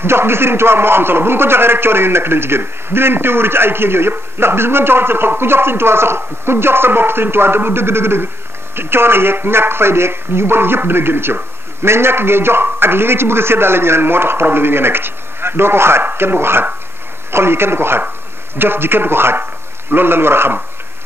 jox gi Serigne Touba moo am solo bu ñu ko joxee rek coono yu nekk dañ ci génn di leen théorie ci ay kii ak yooyu yëpp ndax bis bu ngeen joxoon seen xol ku jox Serigne Touba sax ku jox sa bopp Serigne Touba te mu dëgg dëgg dëgg coono yeeg ñàkk fay deeg yu bon yëpp dina génn ci yow mais ñàkk ngay jox ak li nga ci bëgg a séddaale ñeneen moo tax problème yi nga nekk ci doo ko xaaj kenn du ko xaaj xol yi kenn du ko xaaj jot ji kenn du ko xaaj loolu lañ war a xam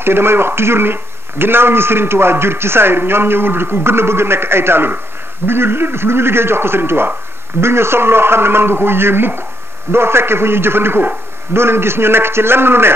te damay wax toujours ni ginnaaw ñi Serigne Touba jur ci saayir ñoom ñoo wëlbati ku gën a bëgg a nekk ay taalibe du ñu lu ñu liggéey jox ko Serigne Touba du ñu sol loo xam ne mën nga koo yee mukk doo fekkee fu ñuy jëfandikoo doo leen gis ñu nekk ci lenn lu neex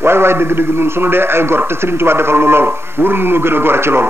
waaye waaye dëgg-dëgg ñun suñu dee ay gor te Serigne Touba defal nu loolu waruñu noo gën a gore ci loolu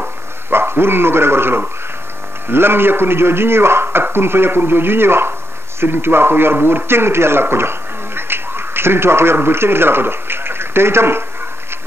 waaw wurun noo gën a gor ci loolu lam yakun jooju ñuy wax ak kun fa yakun jooju ñuy wax Sëriñ Tuubaa ko yor bu wër cëng te yàlla ko jox Sëriñ Tuubaa ko yor bu wër cëng te yàlla ko jox te itam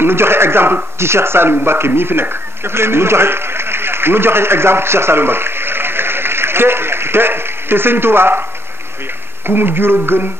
nu joxe exemple ci Cheikh Saliou Mbacké mii fi nekk nu joxe nu joxe exemple ci Cheikh Saliou Mbacké te te te Sëriñ Tuubaa ku mu jur a gën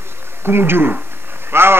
ku mu jurul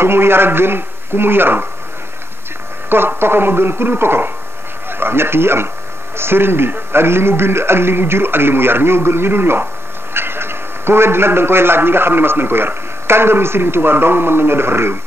ku mu yar a gën ku mu yarul ko kokam a gën ku dul kokam waaw ñett yi am sëriñ bi ak li mu bind ak li mu jur ak li mu yar ñoo gën ñu dul ñoom ku weddi nag da koy laaj ñi nga xam ne mas nañ ko yar kàngami sëriñ Tuubaa dong mën nañoo defar réew mi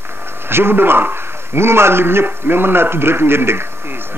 je vous demande mënumaa lim ñëpp mais mën naa tudd rek ngeen dégg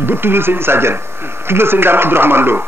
ba tuddal sëñ Issa Diène tuddal sëñ Dame Abdourahmane Lo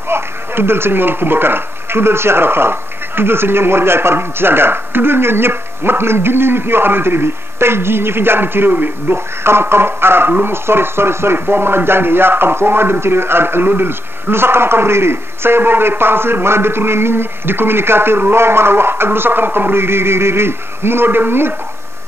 tuddal sëñ Mor Kumba Kan tuddal Cheikh Rafal tuddal sëñ Mor Ndiaye par ci sa gar tuddal ñoo ñëpp mat nañ junni nit ñoo xamante ne bi tey jii ñi fi jàng ci réew mi du xam-xamu arab lu mu sori sori sori foo mën a jàng yaa xam foo mën a dem ci réew arab yi ak loo dellu si lu sa xam-xam réy réy saye boo ngay penseur mën a détourner nit ñi di communicateur loo mën a wax ak lu sa xam-xam réy réy réy réy réy munoo dem mukk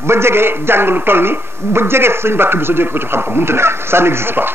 ba jege jàng lu toll ni ba jege sëñ bàkk bi sa jóge ko ci xam-xam mënut a nekk ça n'existe pas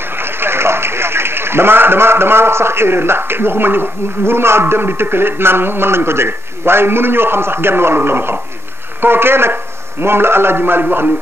waaw damaa damaa damaa wax sax erreur ndax waxuma ñu waruma dem di tëkkale naan mën nañ ko jege waaye mënuñoo xam sax genn wàllu la mu xam kookee nag moom la Alaaji Maalik wax ni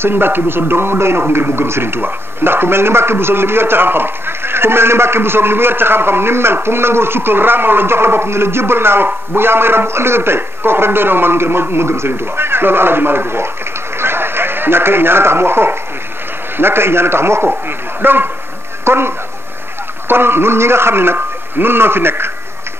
sëñ Mbàkke Buso dong doy na ko ngir mu gëm Sëriñ Tuubaa ndax ku mel ni Mbàkke Buso li mu yor ca xam-xam ku mel ni Mbàkke Buso li mu yor ca xam-xam ni mu mel fu mu nangoo sukkal raamal la jox la bopp ne la jébbal naa wax bu yaa may rab bu ëllëg ak tey kooku rek doy na man ngir ma ma gëm Sëriñ Tuubaa loolu Alaaji Maalik bu ko wax ñàkk i ñaan a tax mu wax ko ñàkk i ñaan a tax mu wax ko donc kon kon nun ñi nga xam ne nag nun noo fi nekk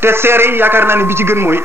te seere yi yaakaar naa ne bi ci gën mooy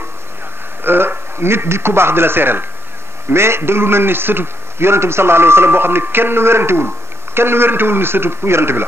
euh, nit di ku baax di la seereel mais déglu nañ ni sëtu yonente bi sallallahu alayhi wa sallam boo xam ne kenn werantewul kenn werantewul ni sëtu yonente bi la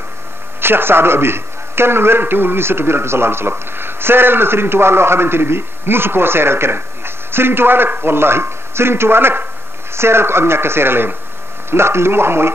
Cheikh Saadu Abihi kenn werantewul ni sëtu yonente bi sallallahu alayhi wa sallam seereel na Serigne Touba loo xamante ni bii musu koo seereel keneen Serigne Touba nag wallahi Serigne Touba nag seereel ko ak ñàkk seereel yam ndaxte li mu wax mooy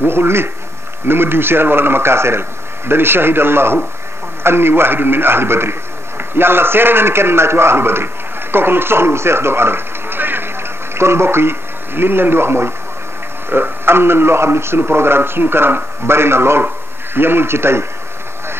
waxul ni na ma diw seereel wala na ma kaa seereel dani shahida allahu anni wahidun min ahli badri yàlla seere na ni kenn naa ci waa ahlu badri kooku nag soxlawul sees doomu adama kon mbokk yi liñ leen di wax mooy euh, am nañ loo xam ne suñu programme suñu kanam bari na lool yemul ci tey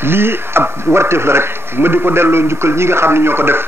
lii ab warteef la rek ma di ko delloo njukkal ñi nga xam ne ñoo ko def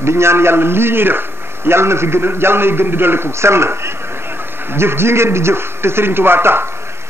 di ñaan yàlla lii ñuy def yàlla na fi gën a yàlla nay gën di dolli ko sell jëf jii ngeen di jëf te Serigne Touba tax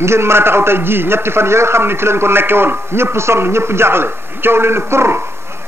ngeen mën a taxaw tey jii ñetti fan ya nga xam ne ci lañ ko nekke woon ñëpp sonn ñëpp jaaxle coow leen kur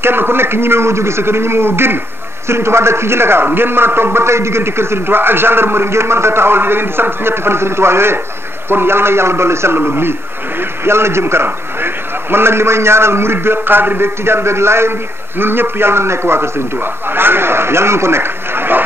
kenn ku nekk ñi moo jóge sa kër ñi moo génn Serigne Touba daj fii ci Ndakaaru ngeen mën a toog ba tey diggante kër Serigne Touba ak gendarmerie ngeen mën a fee taxawal ni da ngeen di sant ñetti fan Serigne Touba yooyee kon yàlla na yàlla dolli sellalu lii yàlla na jëm kanam man nag li may ñaanal murid beeg xaadir beeg tijaan beeg laayeen bi ñun ñëpp yàlla na nekk waa kër Serigne Touba yàlla nañu ko nekk waaw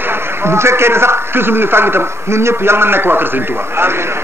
bu fekkee ne sax kësul ni fàng itam ñun ñëpp yàlla na nekk waa kër Serigne Touba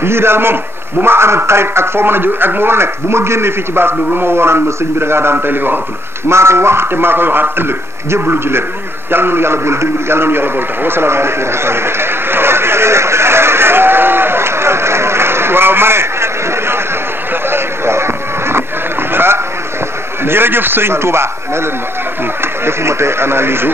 lii daal moom bu ma amee xarit ak foo mën a jóg ak moo mën a nekk bu ma génnee fii ci baas bi bu ma woonaan ma sëñ bi da ngaa daan tey li nga wax ëpp na maa ko wax te maa koy waxaat ëllëg jébbalu ji leen yàlla nañu yàlla boole dimbali yàlla nañu yàlla boole tax wasalaamaaleykum wa rahmatullahi waaw ma ne ah jërëjëf sëriñ Touba nee leen ma defuma tey analyse u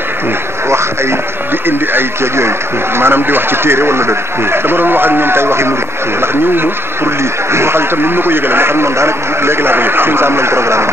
wax ay di indi ay ceeg yooyu maanaam di wax ci téere wala dëgg dama doon wax ak ñoom tey waxi murid ndax ñëwuma pour lii waxal itam ni ñu ma ko yëgale nga xam noonu daanaka léegi laa ko yëg suñu saam lañ programme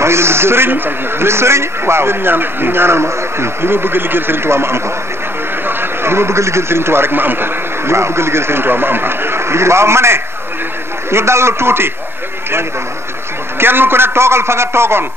maa ngi leen di gërëm sëriñ sëriñ waaw leen ñaan ñu ñaanal ma li ma bëgg a liggéeyal sëriñ Tuubaa ma am ko li ma bëgg a liggéeyal sëriñ Tuubaa rek ma am ko li ma bëgg a liggéeyal sëriñ Tuubaa ma am ko waaw ma ne ñu dallu tuuti kenn ku ne toogal fa nga toogoon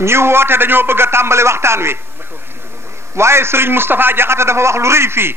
ñi woote dañoo bëgg a tàmbali waxtaan wi waaye sëriñ Moustapha Diakhaté dafa wax lu rëy fii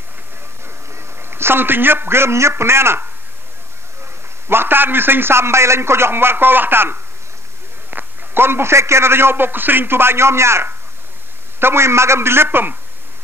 sant ñëpp gërëm ñëpp nee na waxtaan wi sëñ Sam Mbaye lañ ko jox mu war koo waxtaan kon bu fekkee ne dañoo bokk sëriñ Touba ñoom ñaar te muy magam di léppam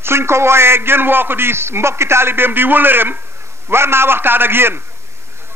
suñ ko wooyee ngeen woo ko di mbokki taalibeem di wëllëreem war naa waxtaan ak yéen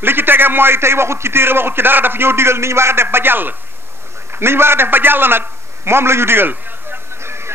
li ci tege mooy tey waxut ci téere waxut ci dara dafa ñëw digal ni ñu war a def ba jàll ni ñu war a def ba jàll nag moom la ñu digal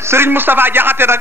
Serigne Moustapha Diakhaté nag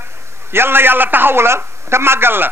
yal na yàlla taxawu la te màggal la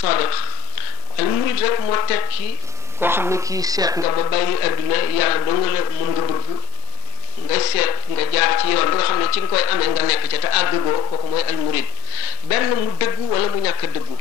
sadiq al murid rek moo tekki koo xam ne kii seet nga ba bàyyi adduna yàlla doo nga la mën nga bëgg nga seet nga jaar ci yoon bi nga xam ne ci nga koy amee nga nekk ca te àggagoo kooku mooy al murid benn mu dëggu wala mu ñàkk a dëggu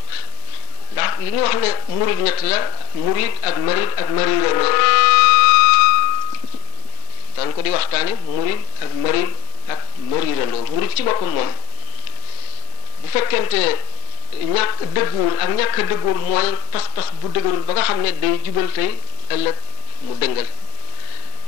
ndax li ñu wax ne murid ñett la murid ak marid ak marira la daan ko di waxtaane murid ak marid ak marirandoo murid ci boppam moom bu fekkente ñàkk dëgguwul ak ñàkk dëgguwul mooy pas-pas bu dëgërul ba nga xam ne day jubal tey ëllëg mu dëngal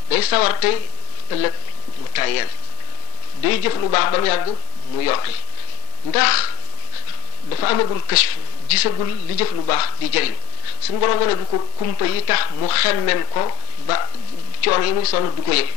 day sawar tey ëllëg mu tàyyeel day jëf lu baax ba mu yàgg mu yokki ndax dafa amagul kashfu gisagul li jëf lu baax di jëriñ suñu borom wane bu ko kumpa yi tax mu xemmem ko ba coono yi muy sonn du ko yëg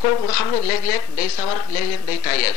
kooku nga xam ne léeg-léeg day sawar léeg-léeg day tàyyeel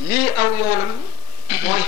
lii aw yoonam mooy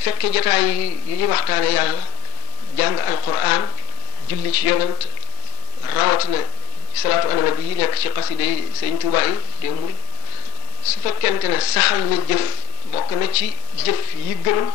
fekke jotaay yi ñuy waxtaane yàlla jàng alquran julli ci yonant rawatina salaatu ala nabi yi nekk ci xasida yi sëñ Tuubaa yi dee murit su fekkente ne saxal na jëf bokk na ci jëf yi gën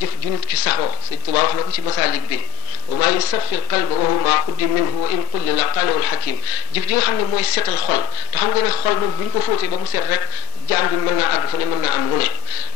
jëf ju nit ki saxoo sëñ Tuubaa wax na ko ci masaalik bi wa maa yusaffi alqalba wa huwa maa quddi minhu wa in qulli la qaalahu alxakim jëf ji nga xam ne mooy seetal xol te xam nga ne xol moom bu ñu ko fóotee ba mu seet rek jaam bi mën naa àgg fu ne mën naa am lu ne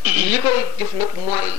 li koy jëf nag mooy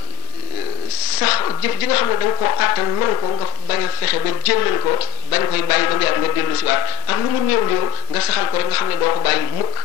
sax jëf ji nga xam ne da nga koo àttan mën ko nga bañ a fexe ba jëlal ko bañ koy bàyyi ba mu yàgg nga dellu si waat ak lu mu néew néew nga saxal ko rek nga xam ne doo ko bàyyi mukk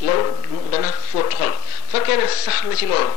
loolu dana fóot xol fekkee ne sax na ci loolu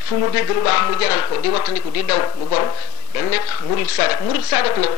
fu mu dégg lu baax mu jaral ko di wattandiku di daw lu bon da nekk murid saadiq murid saadiq nag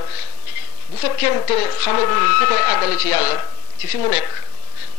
bu fekkente ne xamagul ku koy àggale ci yàlla ci fi mu nekk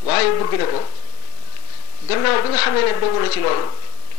waaye bëgg na ko gannaaw bi nga xamee ne dogu na ci loolu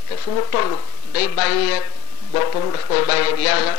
te fu mu toll day bàyyeeg boppam daf koy bàyyeeg yàlla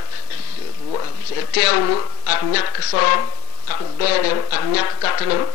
teewlu ak ñàkk soloom ak doyadeem ak ñàkk kàttanam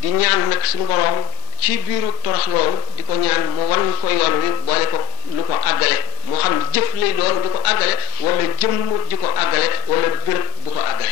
di ñaan nag suñu boroom ci biiru torox loolu di ko ñaan mu wan ko yoon wi boole ko lu ko àggale moo xam ne jëf lay doon di ko àggale wala jëmm di ko àggale wala béréb bu ko àggale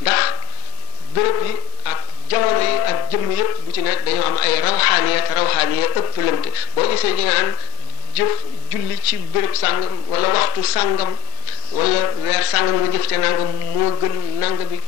ndax béréb yi ak jamono yi ak jëmm yëpp bu ci nekk dañoo am ay rawxaaniya te rawxaaniya ëpp lënt boo gisee ñi nga naan jëf julli ci béréb sàngam wala waxtu sàngam wala weer sàngam nga jëf ca nangam moo gën nangam bi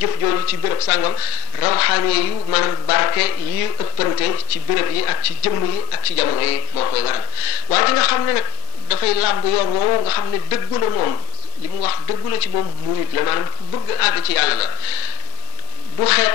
jëf jooju ci béréb sàngam rawxaane yu maanaam barke yi ëppante ci béréb yi ak ci jëmm yi ak ci jamono yi moo koy waral waaye ji nga xam ne nag dafay làmb yoon woowu nga xam ne dëggu na moom li mu wax dëggu na ci moom murit la maanaam ku bëgg àgg ci yàlla la du xeeb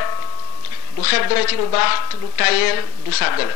du xeeb dara ci lu baax te du tayeel du sàgg la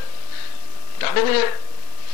ndax dañu ne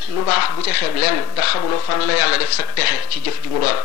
lu baax bu ca xeeb lenn ndax xamuloo fan la yàlla def sa texe ci jëf ju mu doon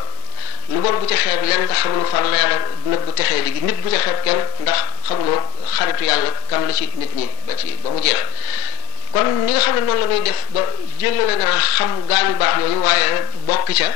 lu bon bu ca xeeb lenn ndax xamuloo fan la yàlla nëb bu texee léegi nit bu ca xeeb kenn ndax xamuloo xaritu yàlla kan la ci nit ñi ba ci ba mu jeex kon ni nga xam ne noonu la ñuy def ba jëlale naa xam gaañu baax ñooñu waaye bokk ca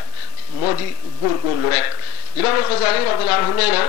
moo di góorgóorlu rek Imaam Al-Xasaali radiyallaahu anhu nee na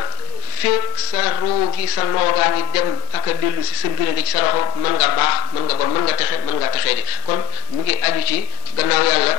feeg sa roo gi sa noogaa ngi dem ak a dellu si sa mbir nga ci sa loxo mën nga baax mën nga bon mën nga texe mën nga texee di kon mu ngi aju ci gannaaw yàlla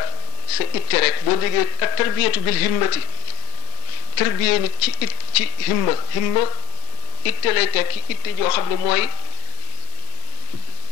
sa itte rek boo déggee ak tarbiyatu bil himmati tarbiyee nit ci it ci himma himma itte lay tekki itte joo xam ne mooy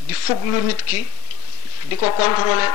di fuglu nit ki di ko contrôler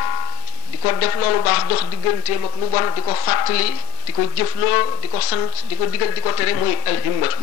di ko def loolu baax dox digganteem ak lu bon di ko fàttali di ko jëfloo di ko sant di ko digal di ko tere mooy alhimmatu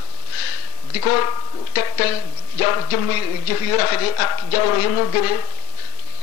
di ko tegtal ja jëmm jëf yu rafet yi ak jamono yi mu gënee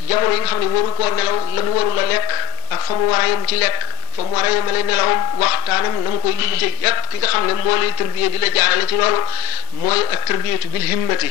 jamono yi nga xam ne waru koo nelaw la mu warul a lekk ak fa mu war a yem ci lekk fa mu war a yemale nelawam waxtaanam na mu koy limité yépp ki nga xam ne moo lay tërbiyee di la jaarale ci loolu mooy ak tërbiyatu bil himmati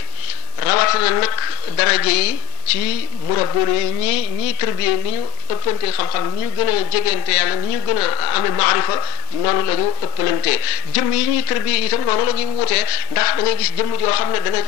rawatina nag daraje yi ci murabboon yi ñii ñii tërbiyee ni ñu ëppante xam-xam ni ñu gën a jegante yàlla ni ñu gën a amee maarifa noonu la ñu ëppalantee jëmm yi ñuy tërbiyee itam noonu la ñuy wutee ndax da ngay gis jëmm joo xam ne dana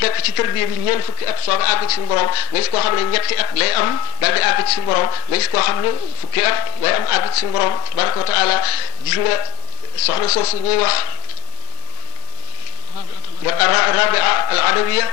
dekk ci tërbiyee bi ñeent fukki at soog a àgg ci suñu borom nga gis koo xam ne ñetti at lay am daal di àgg ci suñu borom nga gis koo xam ne fukki at lay am àgg ci suñu borom tabaraka wa taala gis nga soxna soosu ñuy wax wa ra- rabia al adawiya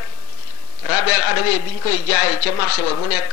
rabia al adawiya bi ñu koy jaay ca marché ba mu nekk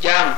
jaam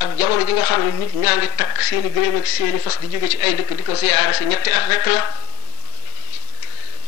ak jamono ji nga xam ne nit ñaa ngi takk seeni gëléem ak seeni fas di jóge ci ay dëkk di ko siyaare si ñetti at rek la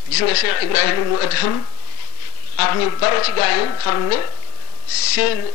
gis nga Cheikh Ibrahima ibnu Adham ak ñu bari ci gaa yi xam ne seen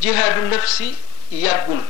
jihaadu nafsi yàggul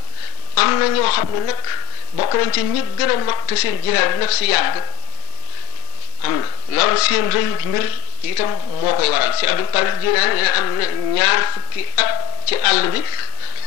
am na ñoo xam ne nag bokk nañ ci ñi gën a mat te seen jihaadu nafsi yàgg am na loolu seen rëy mbir itam moo koy waral si Abdul Qadir Jilaan nee na am na ñaar fukki at ci àll bi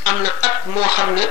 am na at moo xam ne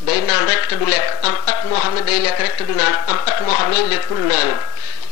day naan rek te du lekk am at moo xam ne day lekk rek te du naan am at moo xam ne lekkul naanul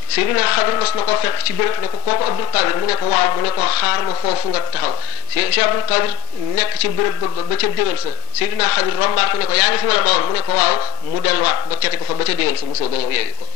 Seydina Xadir mas na ko fekk ci béréb ne ko kooku Abdul Qadir mu ne ko waaw mu ne ko xaar ma foofu nga taxaw Cheikh Abdul Qadir nekk ci béréb ba ba ca déwén sa Seydina Xadir rombaat ko ne ko yaa ngi fi ma la bawoon mu ne ko waaw mu delluwaat ba cati ko fa ba ca déwén sa mosoo ba ñëw yeewi ko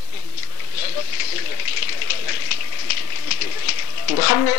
nga xam ne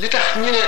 li tax ñu ne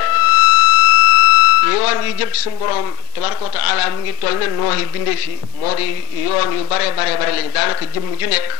yoon yu jëm ci suñu borom tabaraka wa taala mu ngi toll ne noox yi bindee fi moo di yoon yu bare bare bare lañu daanaka jëmm ju nekk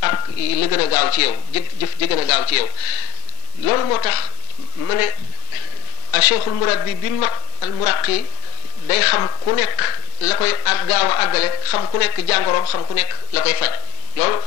ak la gën a gaaw ci yow jë jëf ja gën a gaaw ci yow loolu moo tax ma ne a cheikhul murabbi bi mag al muraqi day xam ku nekk la koy ak gaaw a àggale xam ku nekk jàngoroom xam ku nekk la koy faj loolu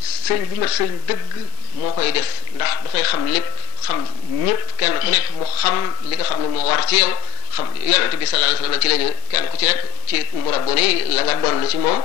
sëñ bu mat sëñ dëgg moo koy def ndax dafay xam lépp xam ñëpp kenn ku nekk mu xam li nga xam ne moo war ci yow xam yonente bi sallallahu alayhi wasallam ci lañu kenn ku ci nekk ci murabboni yi la nga doon ci moom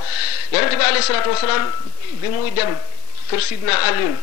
yonente bi alayhi salaatu wasalaam bi muy dem kër Sidna Alioune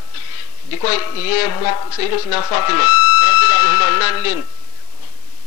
di koy yee mook Sayyidatuna Fatima radiyallahu anha naan leen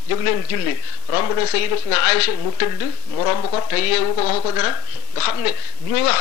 jóg leen julli romb na sayyidatuna Aïcha mu tëdd mu romb ko te yeewu ko waxu ko dara nga xam ne bi muy wax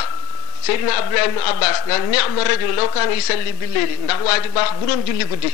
sayyidina Abdullah ibn Abbas naan ni'ma rajul law kaana yusalli bil layli ndax waa ju baax bu doon julli guddi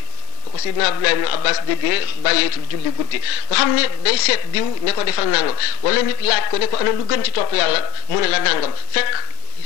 ba ko sayyidina Abdullah ibn Abbas déggee bàyyeetul julli guddi nga xam ne day seet diw ne ko defal nangam wala nit laaj ko ne ko ana lu gën ci topp yàlla mu ne la nangam fekk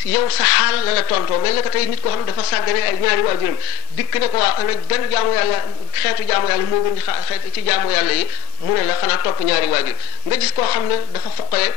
yow sa xaal la la tontoo mel na ko tey nit koo xam ne dafa sàggane ay ñaari waajuram dikk ne ko waa ana gan jaamu yàlla xeetu jaamu yàlla moo gën ci xa- xeetu ci jaamu yàlla yi mu ne la xanaa topp ñaari waajur nga gis koo xam ne dafa foqale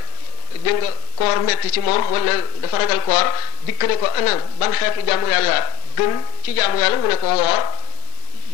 dégg nga koor metti ci moom wala dafa ragal koor dikk ne ko ana ban xeetu jaamu yàlla gën ci jaamu yàlla mu ne ko woor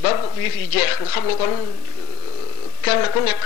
ba bu yëf yi jeex nga xam ne kon kenn ku nekk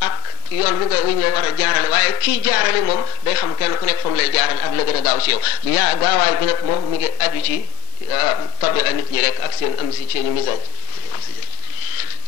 ak yoon bi nga wi ñu war a jaarale waaye kii jaarale moom day xam kenn ku nekk fa mu lay jaarale ak la gën a gaaw ci yow yaa gaawaay bi nag moom mi ngi aju ci tabi a nit ñi rek ak seen am si seen i misaj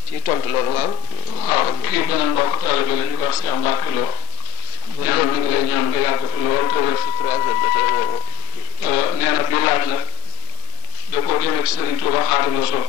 ci tontu loolu waaw. waaw kii beneen mbokk taal bi la ñu ko wax si am mbàkk loo. ñaan ñu ngi lay ñaan nga yàgg fi lool te wér. nee na bi laaj la da koo jëmee ci Serigne Touba Xaadimu Rasuul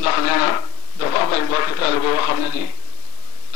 ndax nee na dafa am ay mbokki taalibe yoo xam ne nii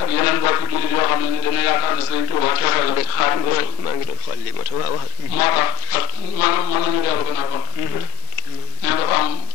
ak yeneen mbokki jullit yoo xam ne nii dañoo yaakaar ne Serigne Touba cofe la ci Xaadimu Rasuul maa ngi doon xool lii moo tax waaw wax moo tax ak maanaam mën nañu dellu gën a bon nee na dafa am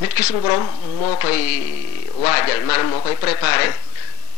nit ki suñu borom moo koy waajal maanaam moo koy préparé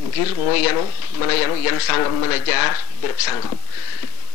ngir mooy yanu mën a yanu yan sàngam mën a jaar béréb sàngam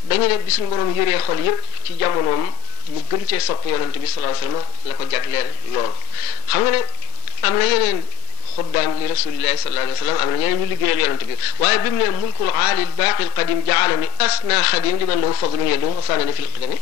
dañu ne bi suñu borom yëree xol yépp ci jamonoom mu gën cee sopp yonent bi sallallahu alayhi wasallam la ko jagleel loolu xam nga ne am na yeneen xuddaam li rasulillahi sallallahu alayhi wasallam am na ñeneen ñu liggéeyal yonent bi waaye bi mu ne mulkul aali al baaqi al qadim jaalani asna xadim liman lahu fadlun yadum wasaanani fil qidami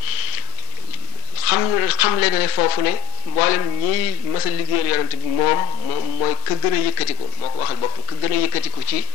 xam xam leen ne foofu ne mboolem ñiy mës a liggéeyal yonent bi moom moom mooy ka gën a yëkkatiku moo ko waxal boppam ka gën a yëkkatiku ci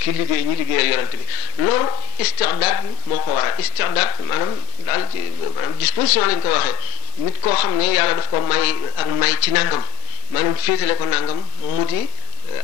ki liggéey ñi liggéeyal yonent bi loolu istidaad moo ko waral istidaad maanaam daal ci maanaam disposition lañ ko waxee nit koo xam ne yàlla daf ko may ak may ci nangam maanaam féetale ko nangam mu di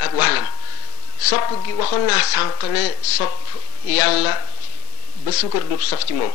ak wàllam sopp gi waxoon naa sànq ne sopp yàlla ba suukar du saf ci moom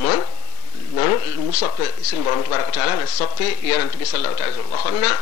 mooy noonu mu soppe suñu borom tabaraka taala la soppe yonent bi sallallahu alayhi wa sallam waxoon naa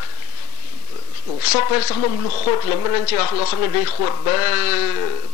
soppeel sax moom lu xóot la mën nañ ci wax loo xam ne day xóot ba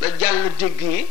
ba jàll dégg yi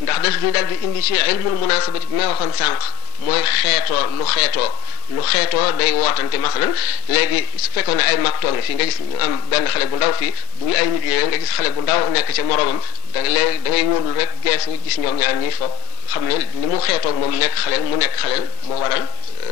ndax daf ñu daal di indi ci ilmul munasabati bi may waxoon sànq mooy xeetoo lu xeetoo lu xeetoo day wootante masalan léegi su fekkoon ne ay mag toog na fii nga gis ñu am benn xale bu ndaw fii bu ñu ay nit yooyu nga gis xale bu ndaw nekk ca moromam da nga léegi da ngay wóolu rek geesu gis ñoom ñaar ñuy fo xam ne ni mu xeetoog moom nekk xaleel mu nekk xaleel moo waral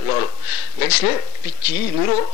loolu nga gis ne picc yi niroo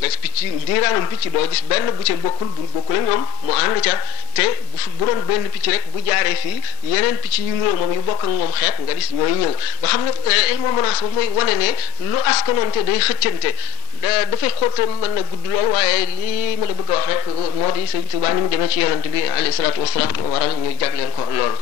nga gis picc ndiiraanum picc doo gis benn bu ca bokkul bu bokkul ak ñoom mu ànd ca te bu bu doon benn picc rek bu jaaree fii yeneen picc yu niroo moom yu bokk ak moom xeet nga gis ñooy ñëw nga xam ne ilmu menace ba mooy wane ne lu askanoonte day xëccante da dafay xóote mën na gudd lool waaye lii ma la bëgg a wax rek moo di Sëñ Tuubaa ni mu demee ci yonent bi alayhi salaatu wasalaam moo waral ñu jagleen ko loolu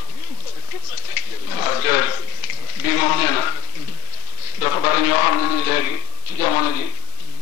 waaw jërëjëf bii moom nee na dafa bari ñoo xam ne ni léegi ci jamono ji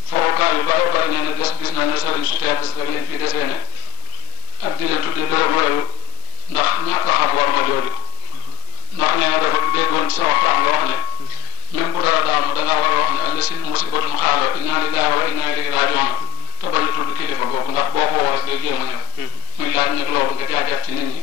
fowukaay yu bari bari nee na des gis nañ ne sëriñ su tedd si dañ leen fi desee ne ak di leen tuddee béréb yooyu ndax ñàkk a xam war ma jooju ndax nee na dafa déggoon sa waxtaan nga wax ne même bu dara daanu da ngaa war a wax ne àll si musibatun xaalo inna lillahi wa inna ilayhi rajiun te bañ a tudd kilifa boobu ndax boo ko woo rek day jéem a ñëw muy laaj nag loolu nga jaajaat ci nit ñi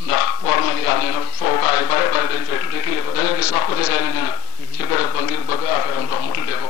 ndax war ma ni daal nee na fowukaay yu bare bare dañ fay tudde kilifa da nga gis sax ko desee ne nee na ci béréb ba ngir bëgg affaire am dox mu tuddee ko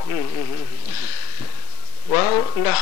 waaw ndax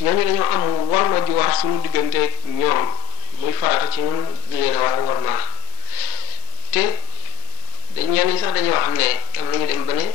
ñooñu dañoo am war ma ju war suñu digganteeg ñoom muy farata ci ñun di leen a war war naa te dañ ñenn ñi sax dañuy wax ne am nañu dem ba ne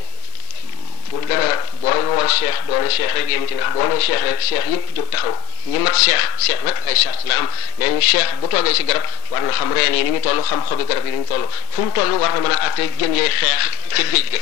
bu dara booy woo cheikh doone cheikh rek yem ci ndax boo nee cheikh rek cheikh yépp jóg taxaw ñi mat cheikh cheikh nag ay charte la am nee ñu cheikh bu toogee ci garab war na xam reen yi ni ñu toll xam xobi garab yi ni ñu toll fu mu toll war na mën a atte jën yooyu xeex ca géej ga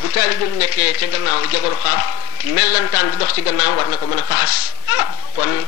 bu taalibeem nekkee ca gannaaw jabalu xaaf mellantaan di dox ci gannaaw war na ko mën a faxas kon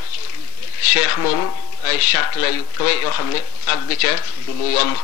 cheikh moom ay charte la yu kawe yoo xam ne àgg ca du lu yomb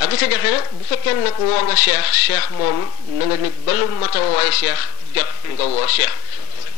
ak sa jafe nag bu fekkee nag woo nga cheikh cheikh moom na nga nit ba lu mat a wooy cheikh jot nga woo cheikh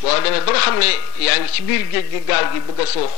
boo demee ba nga xam ne yaa ngi ci biir géej gi gaal gi bëgg a suux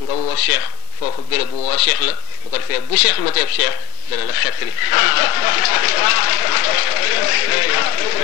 nga woo cheikh foofu béréb bu woo cheikh la bu ko defee bu cheikh mateeb cheikh dana la xett li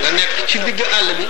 nga nekk ci digg àll bi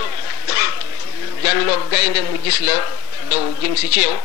jànloog gaynde mu gis la daw jëm si ci yow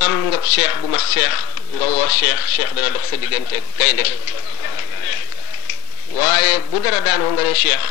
am nga cheikh bu mat cheikh nga woo cheikh cheikh dana dox sa diggante gaynde waaye bu dara daanoo nga ne cheikh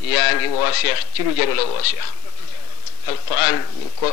yaa ngi woo cheikh ci lu jarul a woo cheikh alquran ñu ko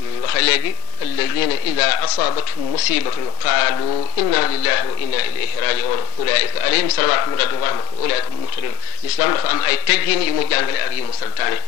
ñu waxe léegi alladina ida asaabathum musibatun qaalu inna lillahi wa inna ilayhi rajiun ulaika alayhim salawatu min rabbihim wa rahmatu ulaika hum muhtadun l'islam dafa am ay teggin yu mu jàngale ak yu mu santaane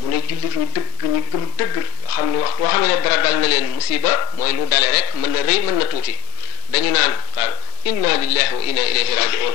mu ne jullit ñu dëgg ñu gëm dëgg nga xam ne waxtu boo xam ne dara dal na leen musiba mooy lu dale rek mën na rëy mën na tuuti dañu naan xaal inna lillahi wa inna ilayhi rajiun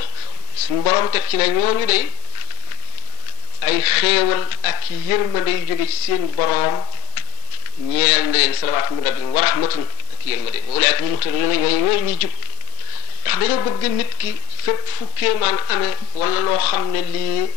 suñu borom teg ci ne ñooñu day ay xéewal ak yërmande yu jóge ci seen boroom ñeel na leen salawaat mu rabbi wa rahmatun ak yërmande walaat ñu muxta ñu ne ñooy ñooy ñi jub ndax dañoo bëgg nit ki fépp fu kéemaan amee wala loo xam ne lii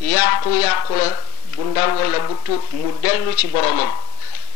yàqu-yàqu la bu ndaw wala bu tuut mu dellu ci boroomam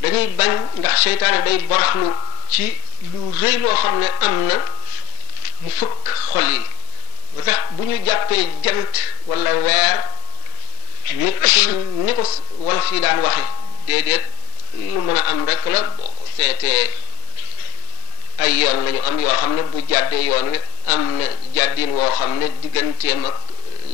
dañuy bañ ndax seytaane day baraxlu ci lu rëy loo xam ne am na mu fëkk xol yi moo tax bu ñu jàppee jant wala weer nit ni ko wala fii daan waxe déedéet lu mën a am rek la boo ko seetee ay yoon lañu am yoo xam ne bu jàddee yoon wi am na jàddin woo xam ne digganteem ak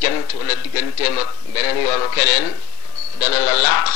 jant wala digganteem ak beneen yoonu keneen dana la làq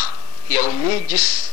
yow miy gis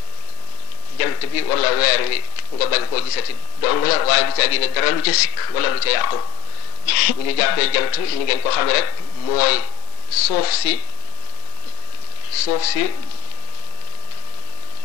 jant bi wala weer wi nga bañ koo gisati dong la waaye du ca gi ne dara lu ca sikk wala lu ca yàqu bu ñu jàppee jant ñu ngeen ko xamee rek mooy suuf si suuf si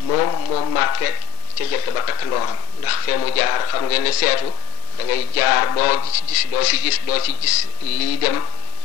moom moom marqué ca jant ba takk ndooram ndax fee mu jaar xam ngeen ne seetu da ngay jaar doo ci gis doo ci gis doo ci gis lii dem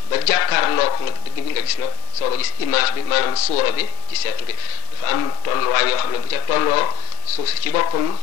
ba jàkkaarloog nag dëgg bi nga gis nag soo ko gis image bi maanaam suura bi ci seetu bi dafa am tolluwaay yoo xam ne bu ca tolloo suuf si ci boppam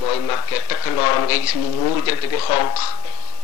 mooy marqué takkandooram ngay gis mu muur jant bi xonq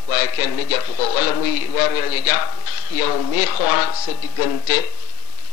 waaye kenn jàpp ko wala muy weer wi lañu jàpp yow mi xool sa diggante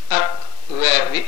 ak weer wi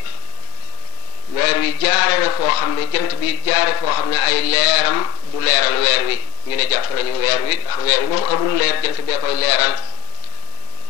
weer wi jaare na foo xam ne jant bi jaare foo xam ne ay leeram du leeral weer wi ñu ne jàpp nañu weer wi ndax weer wi moom amul leer jant bee koy leeral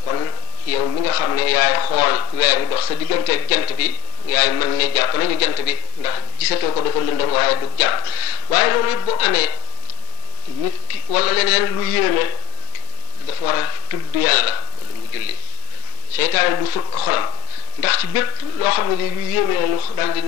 kon yow mi nga xam ne yaay xool weer wi dox sa diggante ak jant bi yaay mën ne jàpp nañu jant bi ndax gisatoo ko dafa lëndëm waaye du jàpp waaye loolu yëpp bu amee nit ki wala leneen lu yéeme dafa war a tudd yàlla wala mu julli seytaane du fëkk xolam ndax ci bépp loo xam ne ni lu yéeme lu daal di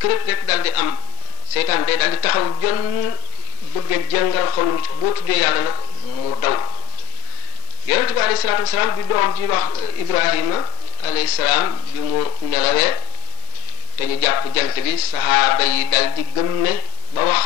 kërëb rek daal di am seytaan day daal di taxaw jon bëgg a jàngal xolu nit boo tuddee yàlla nag mu daw yonente bi alayhi salaatu wasalaam bi doom ji wax Ibrahima alayhi salaam bi mu nelawee te ñu jàpp jant bi saxaaba yi dal di gëm ne ba wax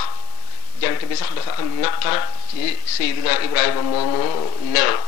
jant bi sax dafa am naqar ci sayyiduna ibrahima moomu nelaw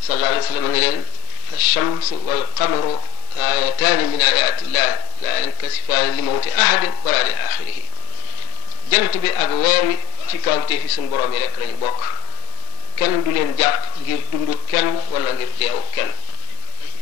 sallallahu alayhi wa sallam ne leen alchamsu walqamaru ayataani min ayatillah la yankasifaani li mawti ahadin wala li axirihi jant bi ak weer wi ci kawtee fi suñu borom yi rek lañu bokk kenn du leen jàpp ngir dund kenn wala ngir deewu kenn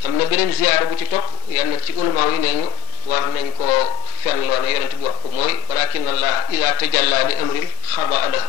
am na beneen ziyaara bu ci topp yenn ci ulama yi nee ñu war nañ ko fen loo ne yonent bi wax ko mooy walakin allah ila tajalla li amrin xaba alahu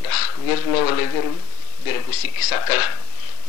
ndax wér na wala wérul béréb bu sikki sàkk la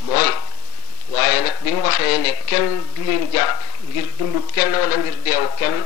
mooy waaye nag bi mu waxee ne kenn du leen jàpp ngir dundu kenn wala ngir deewu kenn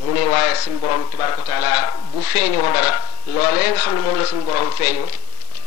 mu ne waaye suñu borom tabaraka wa taala bu feeñoo dara loolee nga xam ne moom la suñu borom feeñu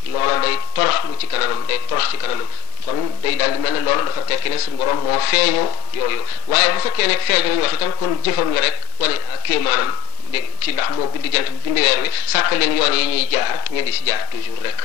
loola day torox lu ci kanamam day torox ci kanamam kon day daal di mel ne loolu dafa tekki ne suñu borom moo feeñu yooyu waaye bu fekkee nekk feeñu lañu wax itam kon jëfam la rek wane ak kéemaanam dégg ci ndax moo bind jant bi bind weer wi sàkk leen yoon yi ñuy jaar ñu di si jaar toujours rek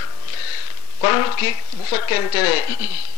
kon nit ki bu fekkente ne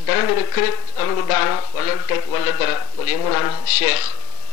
dara ne rek kërét am lu daanu wala lu toj wala dara wala yi mu naan cheikh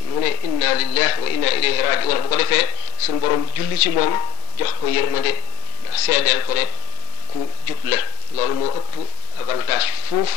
mu ne inna lillahi wa inna ilayhi raji'un bu ko defee suñu borom julli ci moom jox ko yërmande ndax seedeel ko ne ku jub la loolu moo ëpp avantage fuuf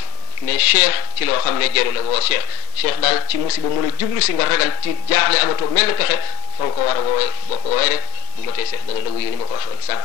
ne cheikh ci loo xam ne jarul ak woo cheikh cheikh daal ci musiba mu la jublu si nga ragal ci jaaxle amatoo menn pexe fa nga ko war a woowee boo ko woowee rek bu ma tee cheikh dana la wuyu ni ma ko waxoon sànq.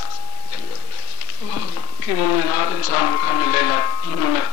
kii moom nee na al insaanul kaamil lay laaj lu mu mel.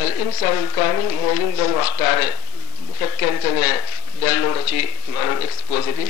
al insaanul kaamil mooy li mu doon waxtaane bu fekkente ne dellu nga ci maanaam exposé bi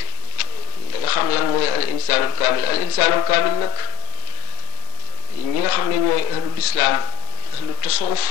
da nga xam lan mooy al insaanul kaamil al insaanul kaamil nag. ñi nga xam ne ñooy ahlul islaam ahlul tasawuf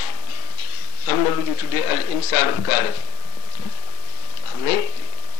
am na lu ñu tuddee al insaanul kaamil am na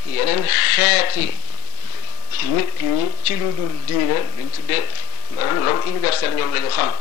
yeneen xeeti nit ñi ci lu dul diine luñ tuddee maanaam l'homme universel ñoom la ñu xam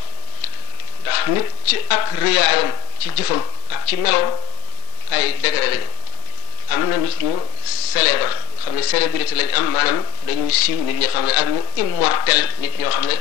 ndax nit ci ak rëyaayam ci jëfam ak ci meloom ay degré lañu am na nit ñu célèbre xam ne célébrité lañu am maanaam dañuy siiw nit ñi xam ne ak ñu immortel nit ñoo xam ne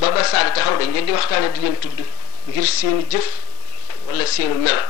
ba ba saali taxaw dañ leen di waxtaane di leen tudd ngir seeni jëf wala seenu melo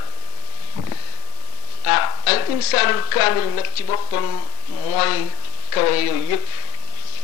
ah al insaanul kaamil nag ci boppam mooy kawe yooyu yëpp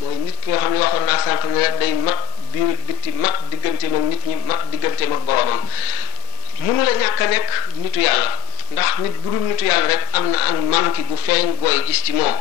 mooy nit ki nga xam ne waxoon naa sànq ne day mat biir ak bitti mat digganteem ak nit ñi mat digganteem ak boromam mënu la ñàkk a nekk nitu yàlla ndax nit bu dul nitu yàlla rek am na ak manque bu feeñ gooy gis ci moom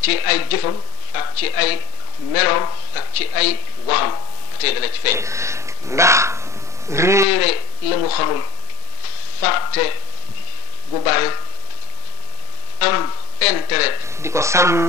ci ay jëfam ak ci ay meloom ak ci ay waxam ba tey dana ci feeñ ndax réere la mu xamul fàtte gu bari am intérêt di ko sàmm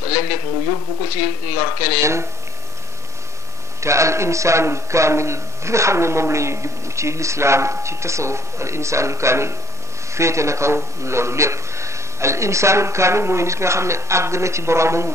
ba léeg-léeg mu yóbbu ko ci lor keneen te al insaanul kaamil bi nga xam ne moom la ñu jublu ci lislaam ci tasawuf al insaanul kaamil féete na kaw loolu lépp al insaanul kaamil mooy nit nga xam ne àgg na ci boroomam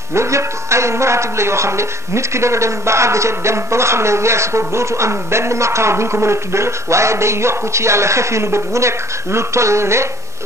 loolu yëpp ay maratib la yoo xam ne nit ki dana dem ba àgg ca dem ba nga xam ne weesu ko dootu am benn maqaam bu ñu ko mën a tuddal waaye day yokk ci yàlla xef yi nu bët wu nekk lu toll ne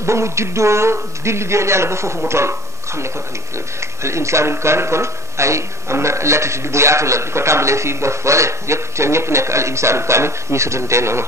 ba mu juddoo di liggéeyal yàlla ba foofu mu toll xam ne kon am al insaanul kaamil kon ay am na latitude bu yaatu la di ko tàmbalee fii ba fële yëpp te ñëpp nekk al insaanul kaamil ñu sutantee noonu.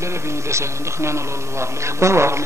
délai bi ñu dese ndax nee na loolu war la. waaw waaw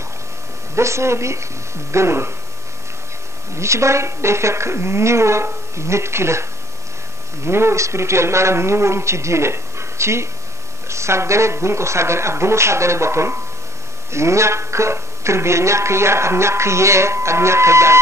dessin bi gënul. ñi ci bari day fekk niveau nit ki la niveau spirituel maanaam niveau ci diine ci sàggane bu ñu ko sàggane ak bu mu sàggane boppam ñàkk tërbiya ñàkk yar ak ñàkk yee ak ñàkk jàng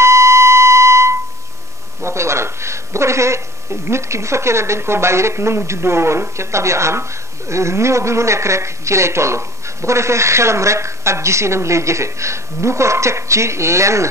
moo koy waral bu ko defee nit ki bu fekkee ne dañ koo bàyyi rek na mu juddoo woon ca tabiya am euh, niveau bi mu nekk rek ci lay toll bu ko defee xelam rek ak gisinam lay jëfe du ko teg ci lenn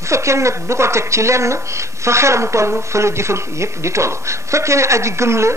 bu fekkee nag du ko teg ci lenn fa xelam toll fa la jëfam yépp di toll bu fekkee ne aji gëm la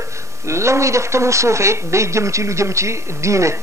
la muy def te mu suufee day jëm ci lu jëm ci diine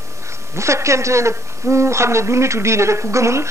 bu fekkente ne nag ku xam ne du nitu diine la ku gëmul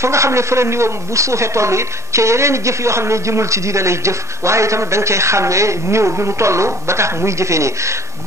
fa nga xam ne fa la niwam bu suufee toll it ci yeneen jëf yoo xam ne jëmul ci diine lay jëf waaye itam da nga cay xam ne niw bi mu toll ba tax muy jëfee nii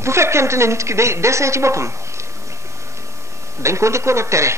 bu fekkente ne nit ki day dessin ci boppam dañ ko njëkkoon a tere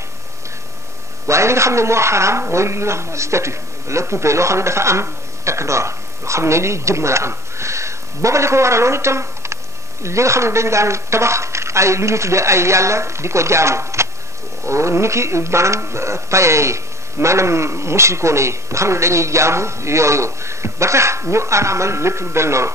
waaye li nga xam ne moo xaraam mooy lu ñuy wax statue la poupée loo xam ne dafa am takk ndoor loo xam ne lii jëmm la am booba li ko waraloon itam li nga xam ne dañ daan tabax ay lu ñu tuddee ay yàlla di ko jaamu ni ki maanaam paye yi maanaam mushrikoona yi nga xam ne dañuy jaamu yooyu ba tax ñu araamal lépp lu del noonu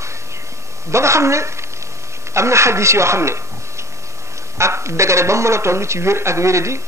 ba nga xam ne am na xadis yoo xam ne ak dëgëre ba mu mën a toll ci wér ak wéradi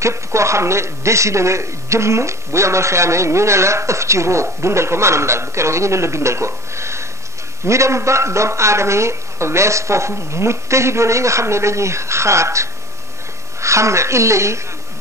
képp koo xam ne décidé nga jëmm bu yomal xiyaamee ñu ne la ëf ci roo dundal ko maanaam daal bu keroog ñu ne la dundal ko ñu dem ba doomu aadama yi wees foofu mu tëxi doona yi nga xam ne dañuy xalaat xam ne illa yi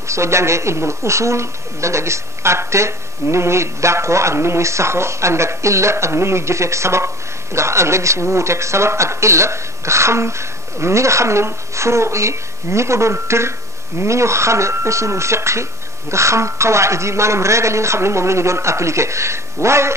soo jàngee ilmul usul da nga gis àtte ni muy dàqoo ak ni muy saxoo ànd ak illa ak ni muy jëfeek sabab nga nga gis wuuteeg sabab ak illa nga xam ñi nga xam ne furo yi ñi ko doon tër ni ñu xame usulul fiqhi nga xam xawaayit yi maanaam régal yi nga xam ne moom la ñu doon appliqué waaye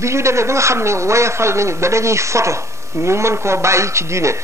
bi ñu demee ba nga xam ne woyefal nañu ba dañuy photo ñu mën koo bàyyi ci diine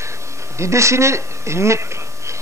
di dessiner nit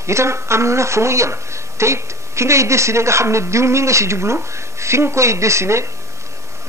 itam am na fu muy yem te it ki ngay dessiner nga xam ne diw mi nga ci jublu fi nga koy dessiner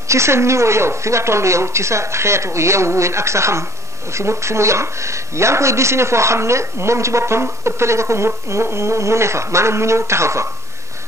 ci sa niveau yow fi nga toll yow ci sa xeetu yeewu ween ak sa xam fi mu fi mu yem yaa ngi koy dessiné foo xam ne moom ci boppam ëppale nga ko mu mu mu ne fa maanaam mu ñëw taxaw fa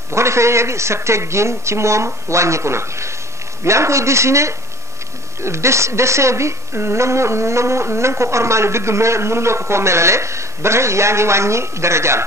bu ko defee léegi sa teggin ci moom wàññiku na yaa ngi koy dessiné des dessin bi na mu na mu na nga ko ormaale dëgg mel mënuloo ko koo melale ba tey yaa ngi wàññi darajaam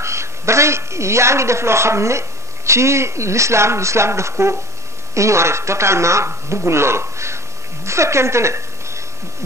ba tey yaa ngi def loo xam ne ci l'islam l'islam daf ko ignorer totalement buggul loolu bu fekkente ne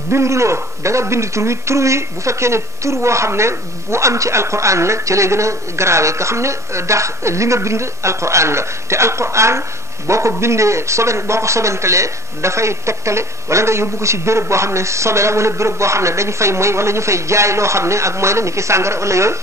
binduloo da nga bind tur wi tur wi bu fekkee ne tur woo xam ne bu am ci alquran la ci lay gën a garaawe nga xam ne ndax li nga bind alquran la te alquran boo ko bindee soben boo ko sobentalee dafay tegtale wala nga yóbbu ko ci béréb boo xam ne sobe la wala béréb boo xam ne dañu fay mooy wala ñu fay jaay loo xam ne ak mooy la ni ki sàngara wala yooyu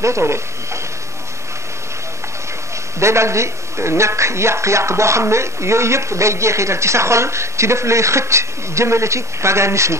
day taw de day daal di nekk yàq-yàq boo xam ne yooyu yëpp day jeexital ci sa xol ci def lay xëcc jëmale ci paganisme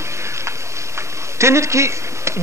te nit ki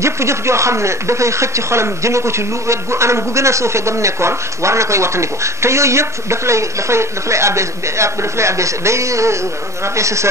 jëpp-jëpp joo xam ne dafay xëcc xolam jëme ko ci lu wet gu anam gu gën a suufee gam nekkoon war na koy wattandiku te yooyu yëpp daf lay dafay daf lay abaisse daf lay abaisse day rabaisse sa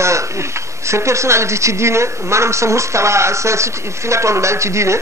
sa personnalité ci diine maanaam sa mustawa sa fi nga toll daal ci diine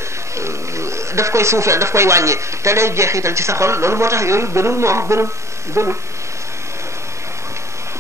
daf koy suufeel daf koy wàññi te day jeexital ci sa xol loolu moo tax yooyu gënul moom gënul gënul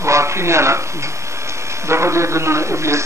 waaw ki nee na dafa dégg na ne iblis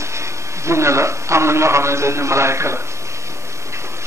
jinne la am na ñoo xam ne dañ ne malaayka la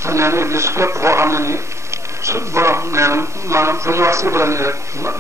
te nee na iblis képp koo xam ne nii su borom nee na maanaam fu ñu wax sibra nii rek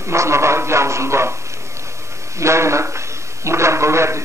mas na faa jaamu suñu borom léegi nag mu dem ba weddi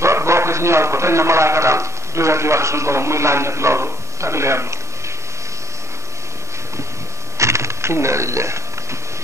ba boo ko ci ñëwaat ko te ne malaayka daal du weddi wax suñu borom muy laaj nag loolu ak leer la inna lillah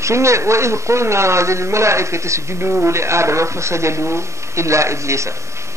suñ ne wa id qulna lil malaikati sujudu li aadama fa sajadu illa iblisa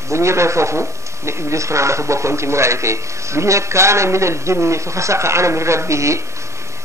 bu ñu yemee foofu ne iblis xanaa dafa bokkoon ci malaayika yi bu ñu ne kaana min al jinni fa fasaqa an amri rabbihi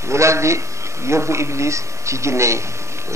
mu daal di yóbbu iblis ci jinne yi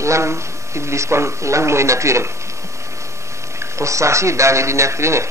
lan iblis kon lan mooy nature am xusaas yi daañu di nekk li ne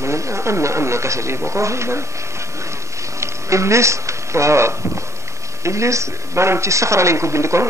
mën na am na am na kase bi boo ko waxee bari iblis waaw iblis maanaam ci safara lañ ko bind kon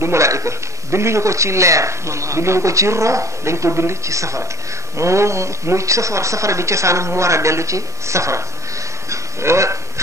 du malaayika binduñu ko ci leer binduñu ko ci roo dañ ko bind ci safara moom muy safara safara di cosaanam mu war a dellu ci safara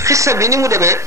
xissa bi ni mu demee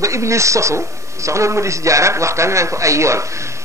ba iblis sosu soxla mu di si jaaraat waxtaan nañ ko ay yoon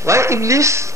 waaye iblis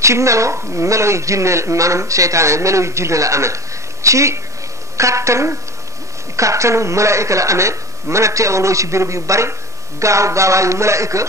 ci melo melo yu jinne maanaam seytaane melo yu jinne la amee ci kàttan kàttanu malaayika la amee mën a teewandoo ci béréb yu bari gaaw gaawaayu malaayika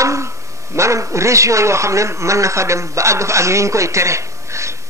am maanaam région yoo xam ne mën na fa dem ba àgg fa ak yi ñu koy tere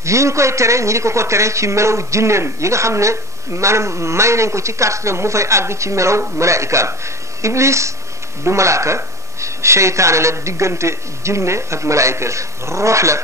yi ñu koy tere ñi di ko ko tere ci melow jinneem yi nga xam ne maanaam may nañ ko ci kàttanam mu fay àgg ci melow malaayikaam iblis du malaaka seytaane la diggante jinne ak malaayika roox la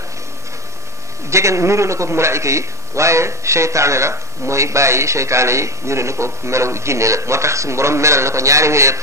jege niroo na ko malaayika yi waaye seytaane la mooy bàyyi seytaane yi ñu ne ko melaw jinne la moo tax suñu borom melal na ko ñaari wéer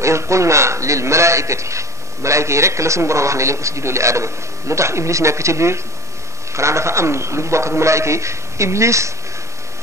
wa in qulna lil malaikati malaayika yi rek la suñu borom wax ne leen usjudu li aadama lu tax iblis nekk ci biir xanaa dafa am lu bokk ak malaayika yi iblis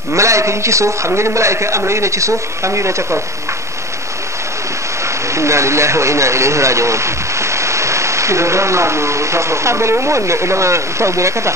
malaayika yi ci suuf xam nga ni malaayika am na yu ne ci suuf am yu ne ca kaw inna lillahi wa inna ilayhi rajiun kii da doon naa lu tàmbali wu ma woon de dama taw bi rek a tax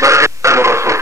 barke Xaadimu Rasuul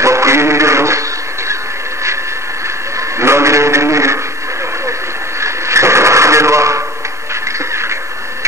mbokk yi ñu déglu noo ngi leen di nuyu di leen wax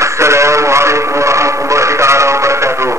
assalaamu aleykum wa rahmatullahi taala wa barakaatuhu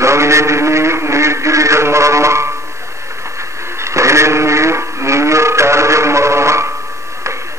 noo ngi leen di nuyu nuyu jullit ak morom ma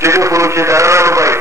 te defuñu ci dara lu bari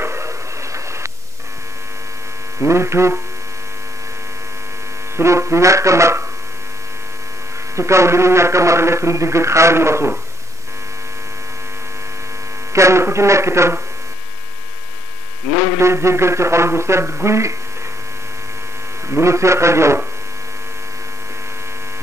ñuy tuub suñu ñàkk a mat ci kaw li ñu ñàkk a matale suñu digg ak xaadim rasul kenn ku ci nekk itam ñu ngi lay jéggal ci xol bu sedd guy lu ñu séq ak yow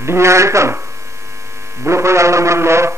di ñaan itam bu la ko yàlla man loo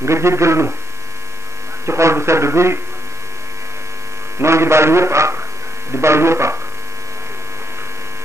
nga jéggal nu ci xol bu sedd guy noo ngi bàyyi ñëpp ak di bàyyi ñëpp ak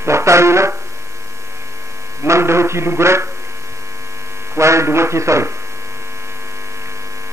waxtaan yi nag man dama ciy dugg rek waaye duma ci sori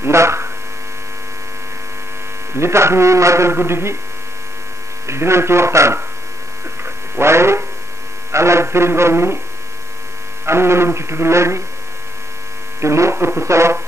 ndax li tax ñuy màggal guddi gi dinañ ci waxtaan waaye alaaji sëriñ Ngor mi am na lu mu ci tudd léegi te moo ëpp solo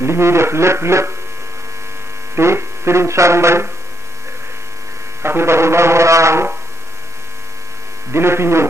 li ñuy def lépp lépp te it Serigne Sam Mbaye hafidahullahu wa raahu dina fi ñëw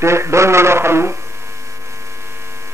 te doon na loo xam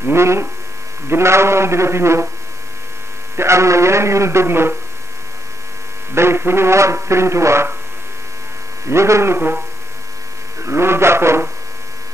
ni ñun ginnaaw moom dina fi ñëw te am na yeneen yu ñu dëgmal day fu ñu woote Serigne Touba yëgal nu ko lu nu jàppoon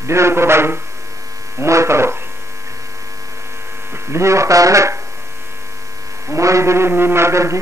dinañ ko bàyyi mooy sabab si li ñuy waxtaane nag mooy da ngeen ni màggal gi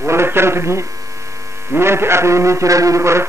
wala cant gi ñeenti at yi nii ci ren yi di ko def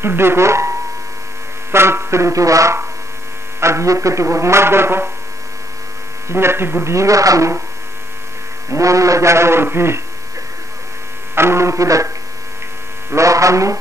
tuddee ko sant Sëriñ Tuubaa ak yëkkati ko màggal ko ci ñetti guddi yi nga xam ni moom la jaare woon fii am na lu mu fi daj loo xam ni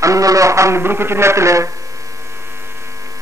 am na loo xam ni buñ ko ci nettalee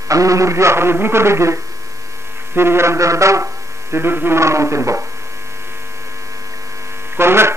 am na murid yoo xam ne bu ñu ko déggee seen yaram dana daw te dootuñu mën a moom seen bopp kon nag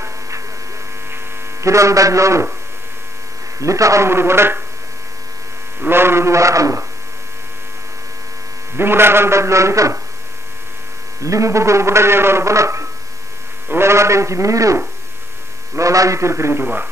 ki doon daj loolu li taxoon mu di ko daj loolu lu ñu war a xam la bi mu daataan daj loolu itam li mu bëggoon bu dajee loolu ba noppi loola denc ci mii réew loolaa yitteel Sëriñ Tuubaa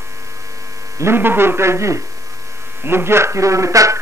li mu bëggoon tey jii mu jeex ci réew mi tàkk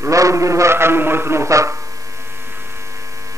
loolu ngeen war a xam ne mooy sunu sas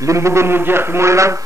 li mu bëggoon mu jeex bi mooy lan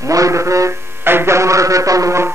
mooy dafay ay jamono dafay toll woon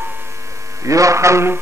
yoo xam ni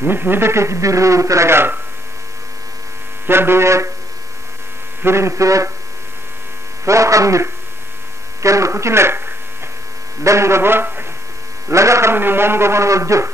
nit ñi dëkkee ci biir réewum Sénégal ceddu yeeg sëriñ seeg foo xam nit kenn ku ci nekk dem nga ba la nga xam ni moom nga mën a jëf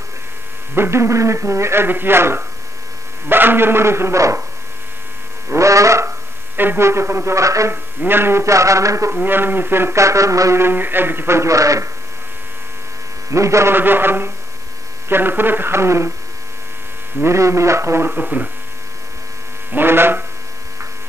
ba dimbali nit ñi ñu egg ci yàlla ba am yërmande suñu borom loola eggoo ca fan ci war a egg ñenn ñu caaxaan nañ ko ñenn ñu seen kàttan mooy leen ñu egg ci fan ci war a egg muy jamono joo xam ni kenn ku nekk xam ni ñu réew mi yàqoo woon ëpp na mooy lan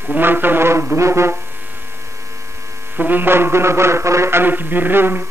ku man sa morom duma ko fu mu mbon gën a bone fa lay amee ci biir réew mi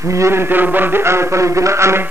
fu yéenante lu bon di amee fa lay gën a amee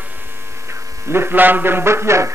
lislaam dem ba ci yàgg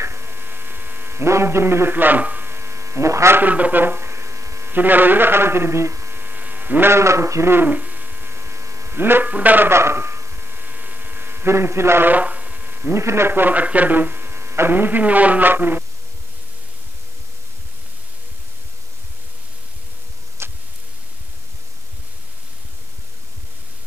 moom jëmmi lislaam mu xaatul boppam ci melo yi nga xamante ni bii mel na ko ci réew mi lépp dara baaxatu sëriñ si laa la wax ñi fi nekkoon ak ceddo yi ak ñi fi ñëwoon not ñi